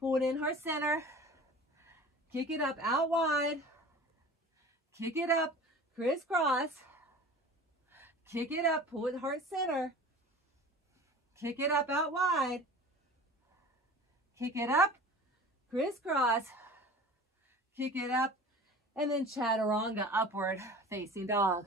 pull it in heart center, kick it up out wide, kick it up, crisscross, kick it up, pull it heart center, kick it up out wide, kick it up, crisscross, kick it up, and then chaturanga, upward facing dog.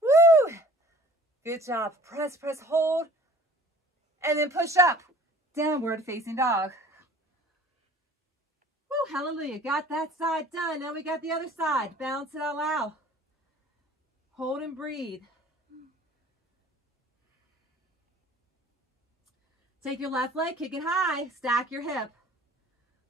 Woo! Good job. Press, press, hold, and then push up, downward facing dog. Woo, hallelujah. Got that side done. Now we got the other side. Bounce it all out. Hold and breathe. Take your left leg, kick it high, stack your hip.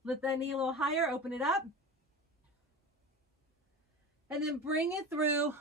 Lift that knee a little higher, open it up. And then bring it through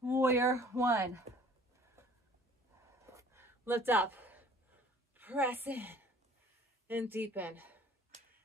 warrior one. Lift up, press in, and deepen.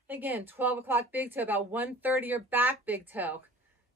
Again, 12 o'clock big toe, about 130 your back big toe.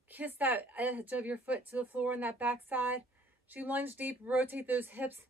Kiss that edge of your foot to the floor in that back side. As you lunge deep, rotate those hips,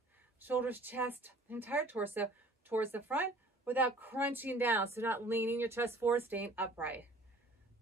shoulders, chest, entire torso towards the front without crunching down. So not leaning your chest forward, staying upright.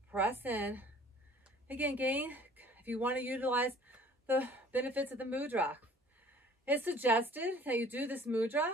Press in. Again, gain, if you want to utilize the benefits of the mudra. It's suggested that you do this mudra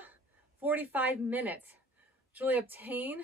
45 minutes to really obtain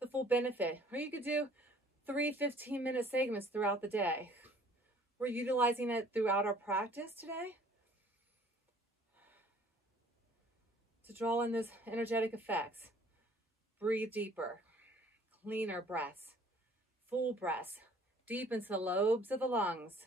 the full benefit. Or you could do three 15 minute segments throughout the day. We're utilizing it throughout our practice today to draw in those energetic effects. Breathe deeper, cleaner breaths, full breaths, deep into the lobes of the lungs.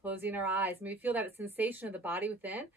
Closing our eyes. Maybe feel that sensation of the body within.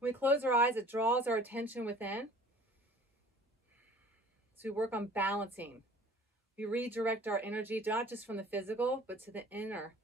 When we close our eyes, it draws our attention within. So we work on balancing. We redirect our energy, not just from the physical, but to the inner.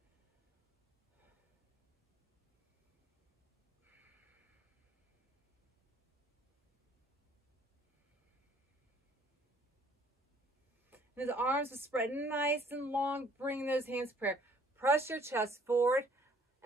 His arms are spread nice and long. Bring those hands prayer. Press your chest forward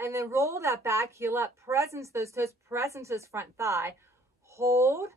and then roll that back heel up. Press into those toes. Press into this front thigh. Hold.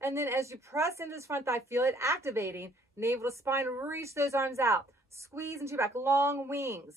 And then as you press into this front thigh, feel it activating. Navel to spine. Reach those arms out. Squeeze into your back. Long wings.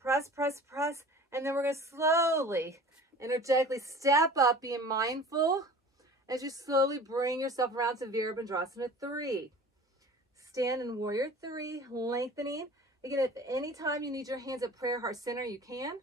Press, press, press. And then we're going to slowly, energetically step up, being mindful as you slowly bring yourself around to Virabhadrasana 3 stand in warrior three, lengthening. Again, if any time you need your hands at prayer heart center, you can.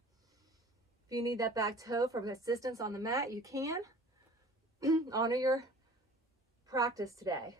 If you need that back toe for assistance on the mat, you can. Honor your practice today.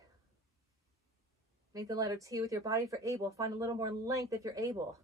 Make the letter T with your body if you're able. Find a little more length if you're able.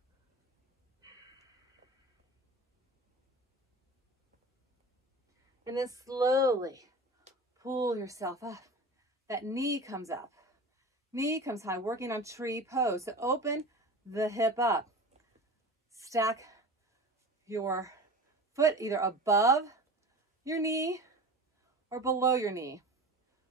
And then slowly pull yourself up. That knee comes up. Knee comes high, working on tree pose. So open the hip up. Stack your foot either above your knee or below your knee.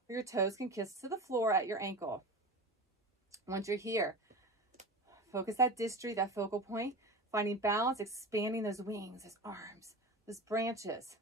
Or your toes can kiss to the floor at your ankle. Once you're here, focus that drishti, that focal point, finding balance, expanding those wings, those arms, those branches.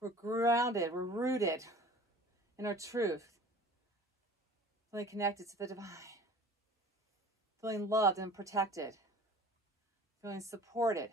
We're grounded, we're rooted in our truth. Fully connected to the divine. feeling loved and protected, feeling supported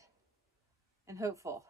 and hopeful.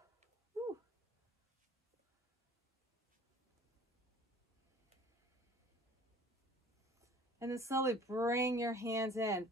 And then slowly bring your hands in,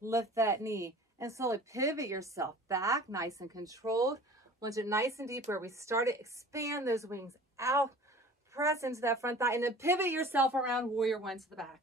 lift that knee, and slowly pivot yourself back, nice and controlled. Once you're nice and deep where we started. Expand those wings out, press into that front thigh, and then pivot yourself around warrior one to the back.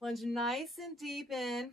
Lunge nice and deep in.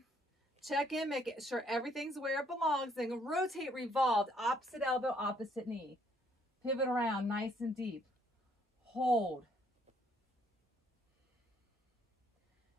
Check in, make sure everything's where it belongs. Then rotate, revolve, opposite elbow, opposite knee. Pivot around, nice and deep. Hold.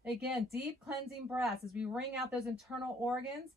Again, deep cleansing breaths as we wring out those internal organs.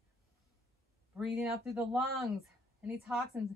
Breathing out through the lungs, any toxins,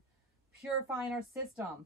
purifying our system.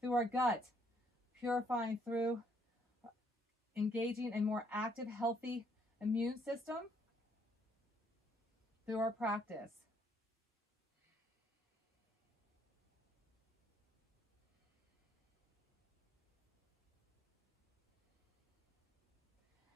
Through our gut, purifying through engaging a more active, healthy immune system through our practice.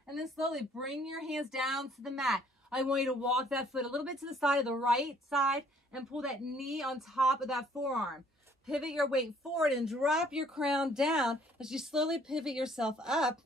And then slowly bring your hands down to the mat. I want you to walk that foot a little bit to the side of the right side and pull that knee on top of that forearm. Pivot your weight forward and drop your crown down as you slowly pivot yourself up.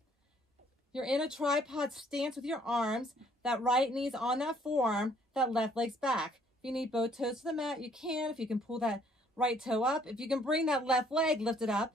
You're in a tripod stance with your arms. That right knee's on that forearm, that left leg's back. If you need both toes to the mat, you can. If you can pull that right toe up. If you can bring that left leg, lift it up.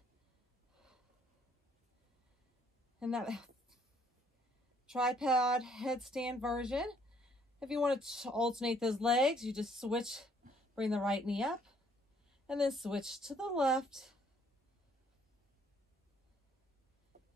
And that tripod headstand version. If you want to alternate those legs, you just switch, bring the right knee up, and then switch to the left.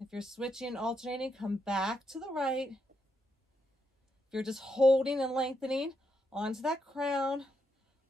If you're switching, alternating, come back to the right. If you're just holding and lengthening onto that crown,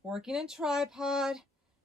working in tripod,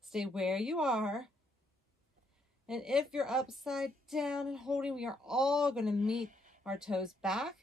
stay where you are. And if you're upside down and holding, we are all going to meet our toes back.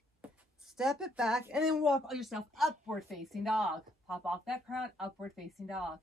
Step it back and then walk yourself upward facing dog. Pop off that crown, upward facing dog.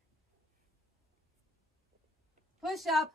Push up,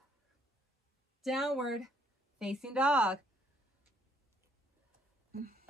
downward facing dog.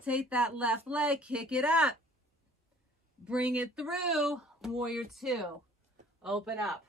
Take that left leg, kick it up. Bring it through, warrior two. Open up.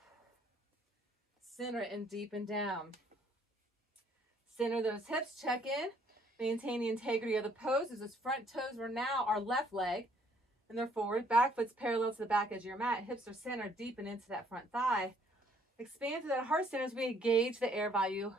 Center and deepen down. Center those hips, check in. Maintain the integrity of the pose as those front toes are now our left leg. And they're forward. Back foot's parallel to the back edge of your mat. Hips are centered, deepen into that front thigh. Expand to that heart center as we engage the air vayu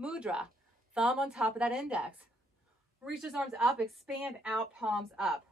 mudra. Thumb on top of that index. Reach those arms up, expand out, palms up.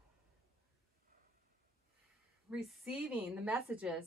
Receiving the messages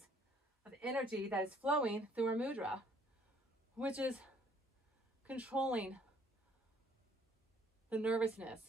of energy that is flowing through our mudra, which is controlling the nervousness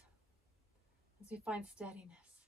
as we find steadiness,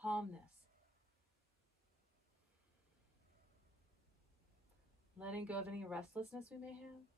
calmness. Letting go of any restlessness we may have.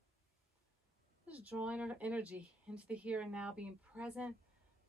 Just drawing our energy into the here and now, being present,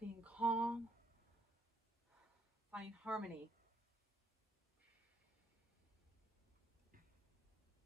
being calm, finding harmony.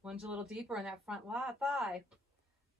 Lunge a little deeper in that front thigh.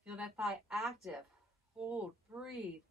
Feel that thigh active. Hold, breathe.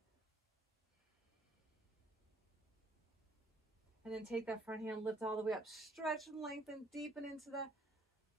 And then take that front hand, lift all the way up. Stretch and lengthen, deepen into the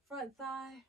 front thigh.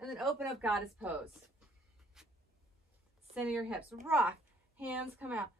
And then open up goddess pose. Center your hips. Rock. Hands come out.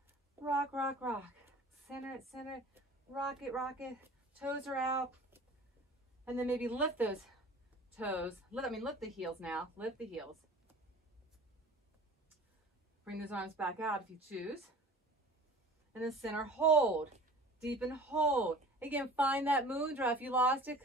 Rock, rock, rock. Center it, center it. Rock it, rock it. Toes are out. And then maybe lift those toes. I mean, lift the heels now. Lift the heels. Bring those arms back out if you choose. And then center hold. Deepen hold. Again, find that mudra. If you lost it,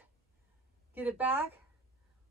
get it back.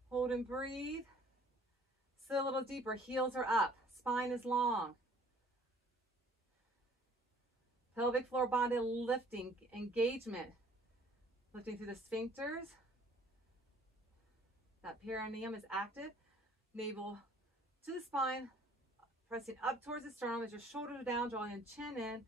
Hold and breathe. Sit a little deeper. Heels are up. Spine is long. Pelvic floor bandha lifting, engagement. Lifting through the sphincters. That perineum is active. Navel to the spine. Pressing up towards the sternum as your shoulders down, drawing in chin in.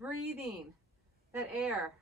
Breathing that air,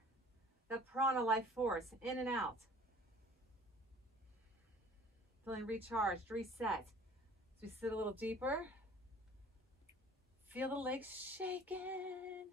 that prana life force in and out. Feeling recharged, reset. As we sit a little deeper, Feel the legs shaking.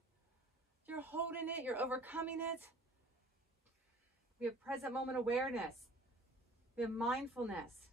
You're holding it, you're overcoming it. We have present moment awareness. We have mindfulness.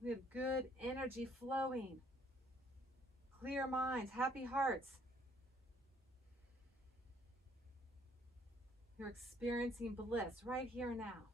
We have good energy flowing. Clear minds, happy hearts. You're experiencing bliss right here and now.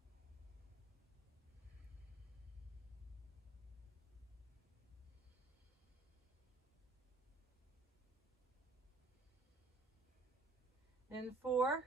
And four,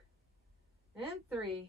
and three,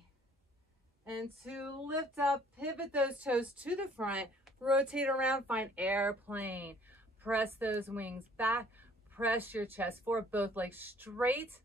and two. Lift up, pivot those toes to the front, rotate around, find airplane. Press those wings back, press your chest forward, both legs straight.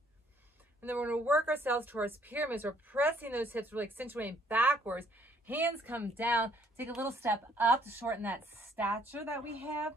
And then we're gonna work ourselves towards pyramids. We're pressing those hips, really accentuating backwards. Hands come down, take a little step up to shorten that stature that we have.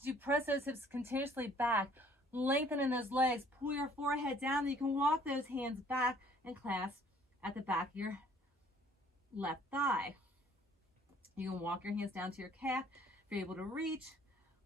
As you press those hips continuously back, lengthening those legs, pull your forehead down. You can walk those hands back and clasp at the back of your left thigh. You can walk your hands down to your calf if you're able to reach.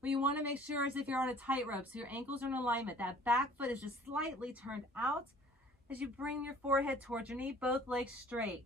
What you want to make sure is if you're on a tightrope, so your ankles are in alignment, that back foot is just slightly turned out as you bring your forehead towards your knee, both legs straight.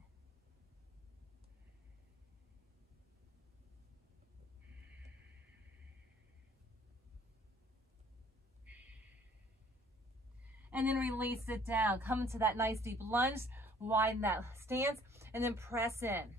And then release it down. Come into that nice deep lunge, widen that stance, and then press in.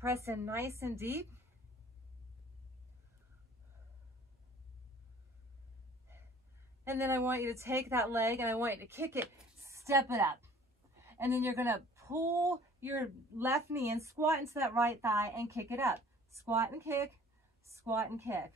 Press in nice and deep. And then I want you to take that leg and I want you to kick it, step it up. And then you're gonna pull your left knee and squat into that right thigh and kick it up. Squat and kick, squat and kick,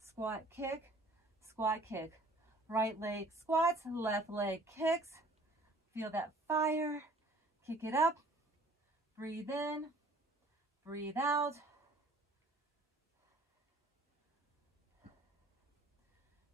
squat, kick, squat, kick. Right leg squats, left leg kicks. Feel that fire. Kick it up. Breathe in. Breathe out.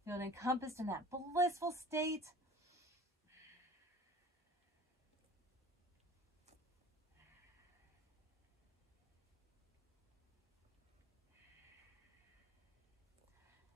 Feeling encompassed in that blissful state.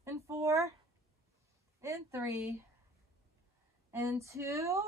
And four, and three, and two,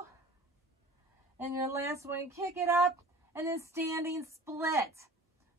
and your last one, kick it up, and then standing split.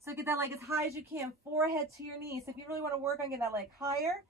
So get that leg as high as you can, forehead to your knees. So if you really want to work on getting that leg higher,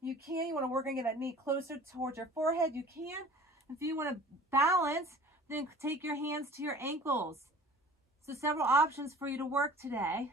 you can. You want to work on getting that knee closer towards your forehead, you can. If you want to balance, then take your hands to your ankles. So several options for you to work today.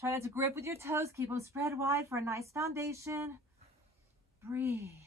Try not to grip with your toes. Keep them spread wide for a nice foundation. Breathe.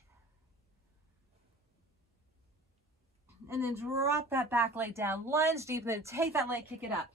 And then drop that back leg down. Lunge deep, and then take that leg, kick it up.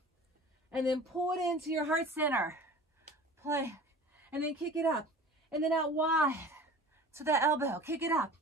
And then pull it into your heart center. Play. And then kick it up. And then out wide to the elbow. Kick it up.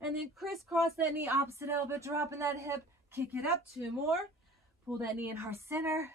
And then crisscross that knee, opposite elbow, dropping that hip. Kick it up. Two more. Pull that knee in heart center.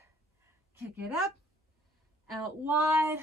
Kick it up. Out wide.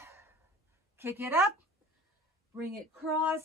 Kick it up. Bring it cross.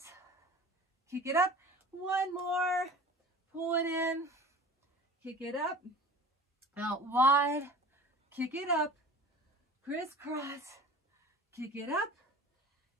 Kick it up. One more. Pull it in kick it up, out wide, kick it up, crisscross, kick it up,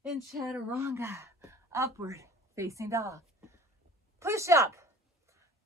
in chaturanga, upward facing dog. Push up,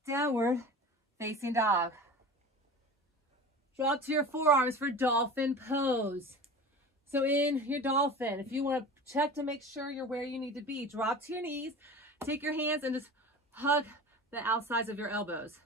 downward facing dog. Drop to your forearms for dolphin pose. So in your dolphin, if you want to check to make sure you're where you need to be, drop to your knees, take your hands and just hug the outsides of your elbows.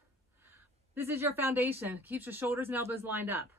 This is your foundation. Keeps your shoulders and elbows lined up.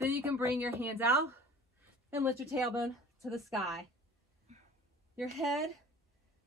Then you can bring your hands out and lift your tailbone to the sky. Your head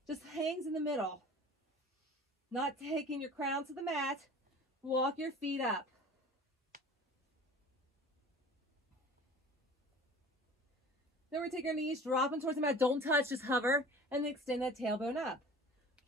just hangs in the middle. Not taking your crown to the mat. Walk your feet up. Then we take our knees, drop them towards the mat. Don't touch, just hover, and extend that tailbone up.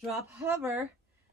Drop, hover,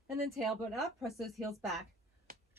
and then tailbone up. Press those heels back.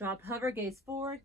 Drop, hover, gaze forward.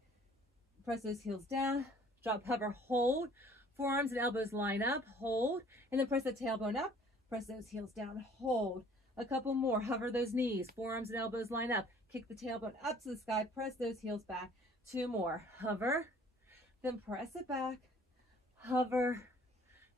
Press those heels down. Drop, hover, hold. Forearms and elbows line up, hold. And then press the tailbone up. Press those heels down, hold. A couple more. Hover those knees. Forearms and elbows line up. Kick the tailbone up to the sky. Press those heels back. Two more. Hover. Then press it back. Hover.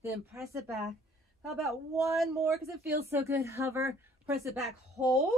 Then press it back. How about one more because it feels so good. Hover, press it back, hold,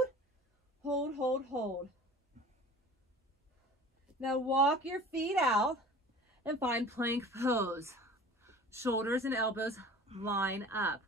hold, hold, hold. Now walk your feet out and find plank pose. Shoulders and elbows line up.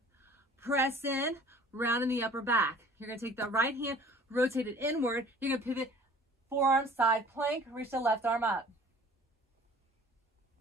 Press in, round in the upper back. You're gonna take the right hand, rotate it inward. You're gonna pivot forearm side plank, reach the left arm up.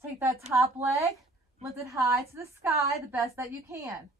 Take that top leg, lift it high to the sky the best that you can.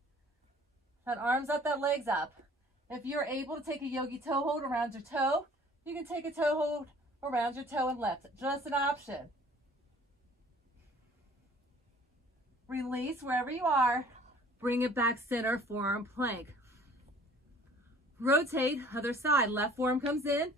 That arms up, that legs up. If you're able to take a yogi toe hold around your toe, you can take a toe hold around your toe and lift. Just an option. Release wherever you are. Bring it back center, forearm plank. Rotate, other side. Left forearm comes in,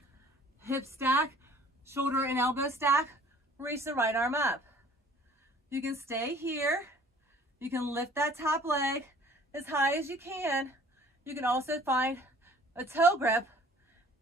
hip stack, shoulder and elbow stack. Reach the right arm up. You can stay here. You can lift that top leg as high as you can. You can also find a toe grip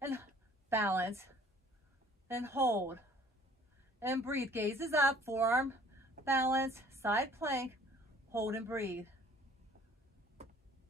and balance and hold and breathe. Gazes up, forearm, balance, side plank, hold and breathe.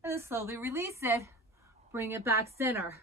And then slowly release it. Bring it back center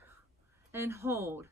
and hold.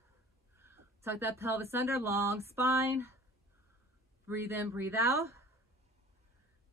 Tuck that pelvis under, long spine. Breathe in, breathe out.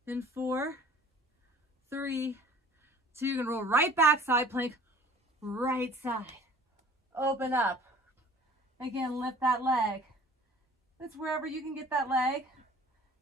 In four, three, two. Gonna roll right back, side plank, right side. Open up. Again, lift that leg. It's wherever you can get that leg.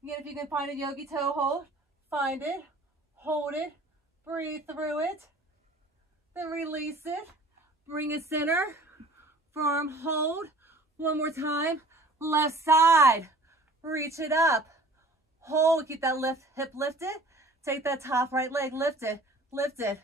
Again, if you can find a yogi toe hold, find it, hold it, breathe through it, then release it. Bring it center, forearm hold. One more time, left side, reach it up. Hold, keep that lift, hip lifted. Take that top right leg, lift it, lift it.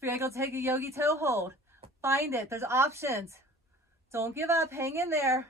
If you're gonna take a yogi toe hold, find it, there's options. Don't give up, hang in there.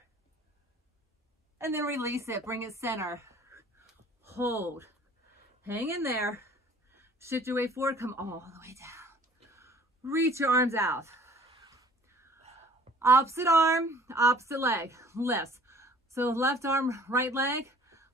And then release it, bring it center. Hold, hang in there. Shift your way forward, come all the way down. Reach your arms out. Opposite arm, opposite leg, lift. So left arm, right leg,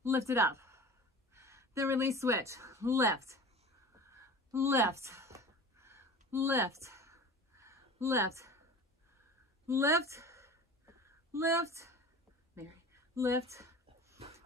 lift it up. Then release, switch, lift, lift, lift, lift, lift, lift, Mary, lift,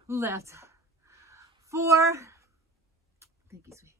lift. Four, thank you, sweet.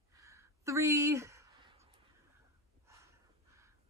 Three,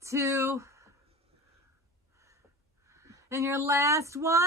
two, and your last one.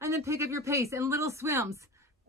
And then pick up your pace in little swims.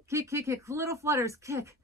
Kick, kick, kick, little flutters, kick.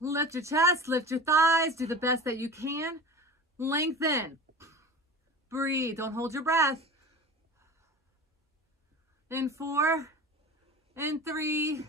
Lift your chest, lift your thighs, do the best that you can. Lengthen. Breathe, don't hold your breath. In four, and three,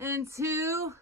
and two,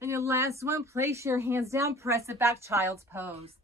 and your last one, place your hands down, press it back, child's pose.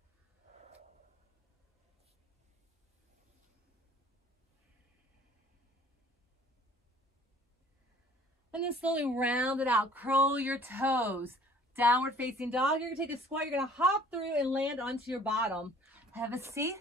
And then slowly round it out. Curl your toes. Downward facing dog. You're going to take a squat. You're going to hop through and land onto your bottom. Have a seat.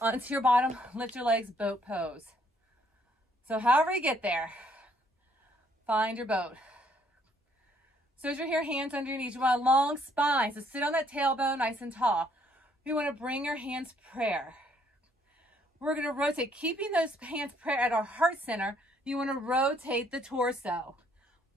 Onto your bottom. Lift your legs. Boat pose. So however you get there, find your boat. So as you're here, hands underneath, you want a long spine. So sit on that tailbone nice and tall. You want to bring your hands prayer. We're going to rotate, keeping those hands prayer at our heart center. You want to rotate the torso.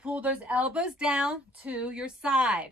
Pull those elbows down to your side.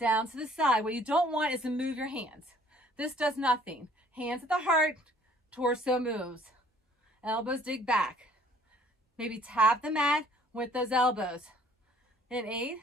Down to the side. What you don't want is to move your hands. This does nothing. Hands at the heart, torso moves. Elbows dig back. Maybe tap the mat with those elbows. In eight,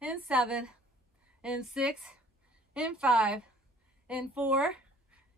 in seven, in six, in five, in four,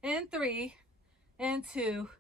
in three, in two,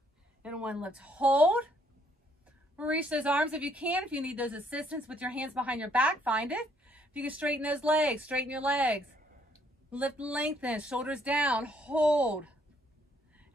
in one. Let's hold. Reach those arms if you can. If you need those assistance with your hands behind your back, find it. If you can straighten those legs, straighten your legs. Lift, lengthen, shoulders down, hold.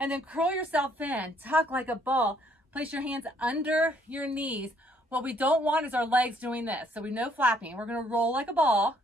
And then curl yourself in, tuck like a ball. Place your hands under your knees. What we don't want is our legs doing this. So we know flapping. We're gonna roll like a ball.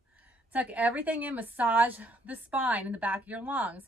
Tuck everything in, massage the spine and the back of your lungs.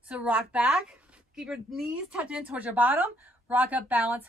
So rock back, keep your knees tucked in towards your bottom, rock up, balance,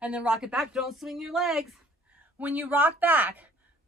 and then rock it back. Don't swing your legs. When you rock back,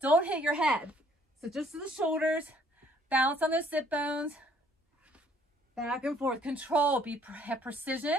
don't hit your head. So just to the shoulders, balance on those sit bones, Back and forth. Control. Be have precision.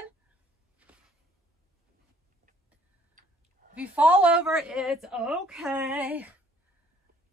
If you fall over, it's okay.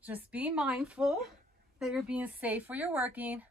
Just be mindful that you're being safe where you're working.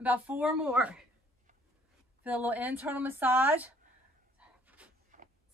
About four more. Feel a little internal massage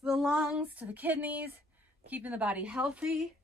to the lungs, to the kidneys, keeping the body healthy.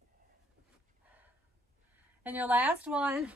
And your last one.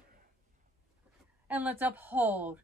And lift up, hold.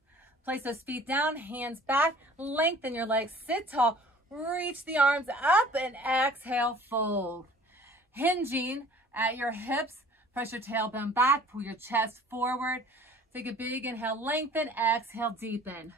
Place those feet down, hands back, lengthen your legs, sit tall, reach the arms up and exhale, fold. Hinging at your hips, press your tailbone back, pull your chest forward. Take a big inhale, lengthen, exhale, deepen.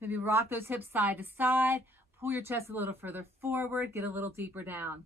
Maybe rock those hips side to side, pull your chest a little further forward, get a little deeper down.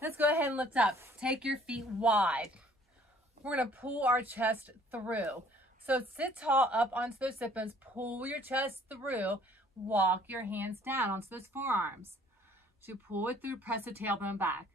Let's go ahead and lift up. Take your feet wide. We're going to pull our chest through. So sit tall up onto those sit bones. Pull your chest through. Walk your hands down onto those forearms. So pull it through, press the tailbone back.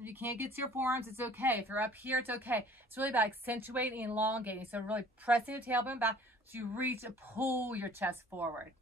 If you can't get to your forearms, it's okay. If you're up here, it's okay. It's really about accentuating and elongating. So really pressing the tailbone back so you reach and pull your chest forward.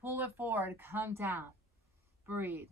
Pull it forward, come down. Breathe.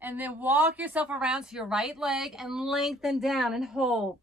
And then walk yourself around to your right leg and lengthen down and hold.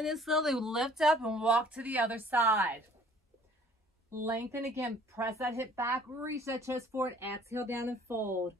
And then slowly lift up and walk to the other side. Lengthen again. Press that hip back. Reach that chest forward. Exhale down and fold.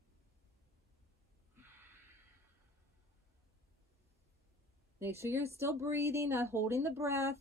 Make sure you're still breathing, not holding the breath.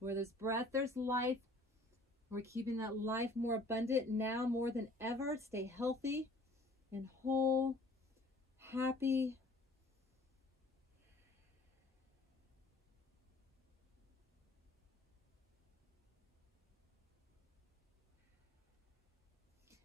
Where there's breath, there's life. We're keeping that life more abundant now more than ever. Stay healthy and whole happy.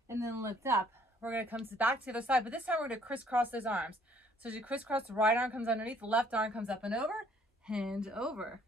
And then lift up. We're going to come back to the other side, but this time we're going to crisscross those arms. So as you crisscross, the right arm comes underneath, the left arm comes up and over, hinge over.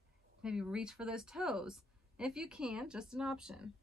Maybe reach for those toes. If you can, just an option.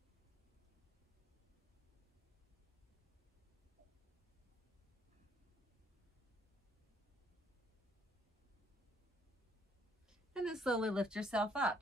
Slowly lift yourself up.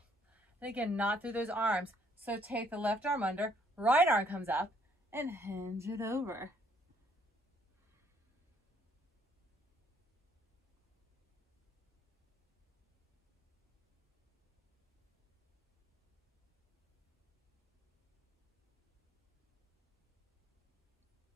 And again, not through those arms. So take the left arm under, right arm comes up, and hinge it over.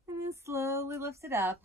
And then slowly lift it up.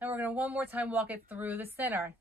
And we're to one more time walk it through the center.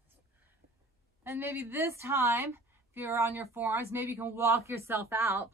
And maybe this time you're on your forearms, maybe you can walk yourself out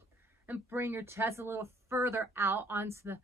and bring your chest a little further out onto the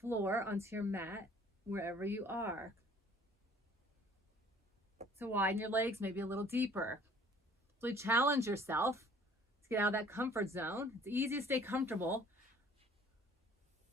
floor, onto your mat, wherever you are. So widen your legs maybe a little deeper. Really challenge yourself to get out of that comfort zone. It's easy to stay comfortable.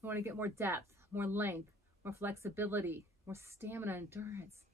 You want to get more depth, more length, more flexibility, more stamina, endurance,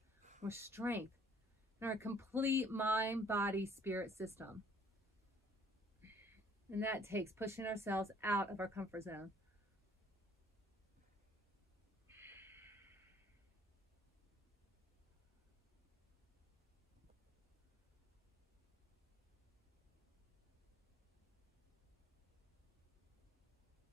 more strength in our complete mind, body, spirit system. And that takes pushing ourselves out of our comfort zone.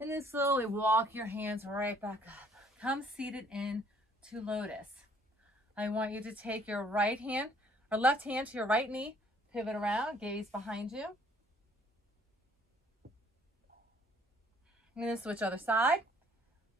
And then slowly walk your hands right back up. Come seated in to lotus. I want you to take your right hand or left hand to your right knee, pivot around, gaze behind you. I'm going to switch other side.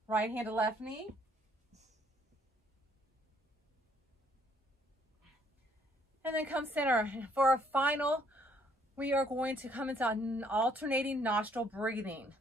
Right hand to left knee. And then come center. For our final, we are going to come into an alternating nostril breathing.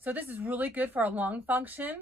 So this is really good for our lung function.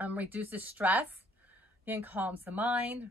Um, reduces stress, again calms the mind,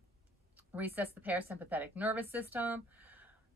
resets the parasympathetic nervous system.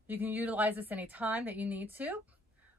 You can utilize this anytime that you need to.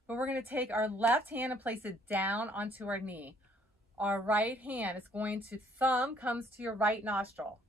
But we're going to take our left hand and place it down onto our knee. Our right hand is going to, thumb comes to your right nostril.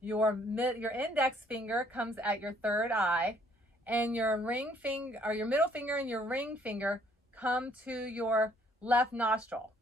Your mid, your index finger comes at your third eye, and your ring finger, or your middle finger and your ring finger come to your left nostril.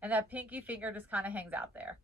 And that pinky finger just kind of hangs out there.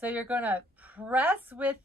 So you're going to press with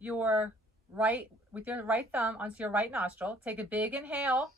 your right with your right thumb onto your right nostril. Take a big inhale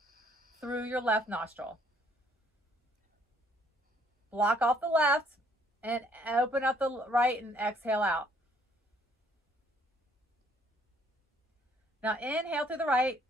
through your left nostril. Block off the left and open up the right and exhale out. Now inhale through the right.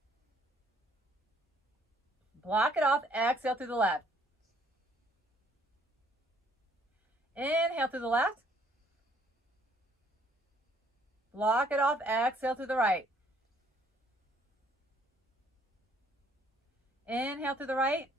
Block it off. Exhale through the left. Inhale through the left. Block it off. Exhale through the right. Inhale through the right.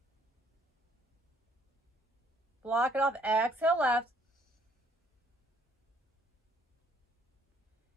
Block it off. Exhale left.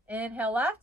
Inhale left.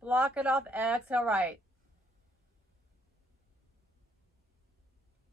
Block it off. Exhale right.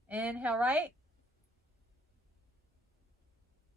Inhale right.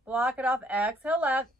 Block it off. Exhale left.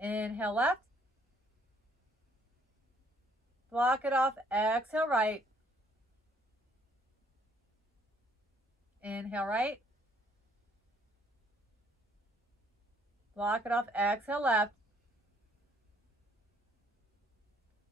Inhale left. Block it off. Exhale right. Inhale right. Block it off. Exhale left.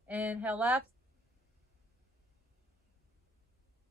Inhale left.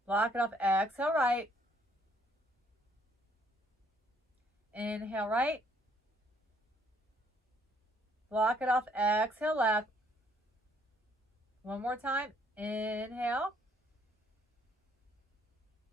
Block it off. Exhale right. Inhale right. Block it off. Exhale left. One more time. Inhale.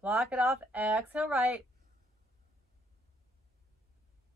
Block it off. Exhale right.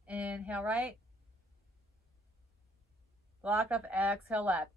Inhale right. Block up. Exhale left.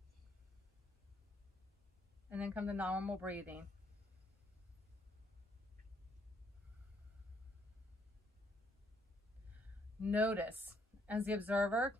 And then come to normal breathing. Notice as the observer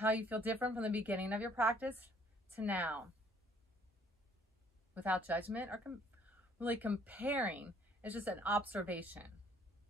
how you feel different from the beginning of your practice to now without judgment or com- really comparing. It's just an observation.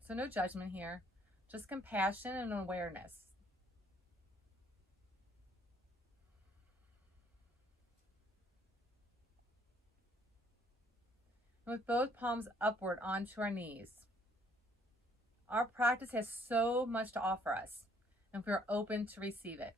So, no judgment here, just compassion and awareness. With both palms upward onto our knees. Our practice has so much to offer us, and we are open to receive it.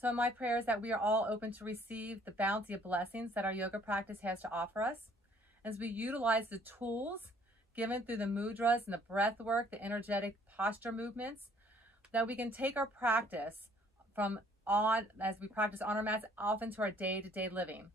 So, my prayer is that we are all open to receive the bounty of blessings that our yoga practice has to offer us as we utilize the tools given through the mudras and the breath work, the energetic posture movements, that we can take our practice from on as we practice on our mats off into our day to day living.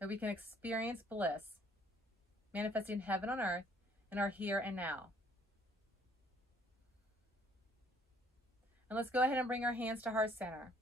That we can experience bliss, manifesting heaven on earth in our here and now. And let's go ahead and bring our hands to heart center.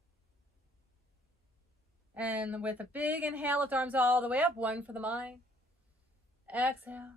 And with a big inhale, lift arms all the way up. One for the mind. Exhale.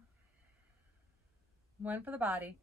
One for the body.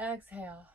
Exhale.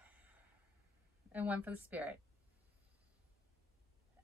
And one for the spirit.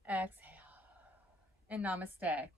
Exhale. And namaste.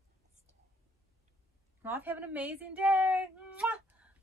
Off. Have an amazing day. Mwah.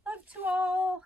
Love to all.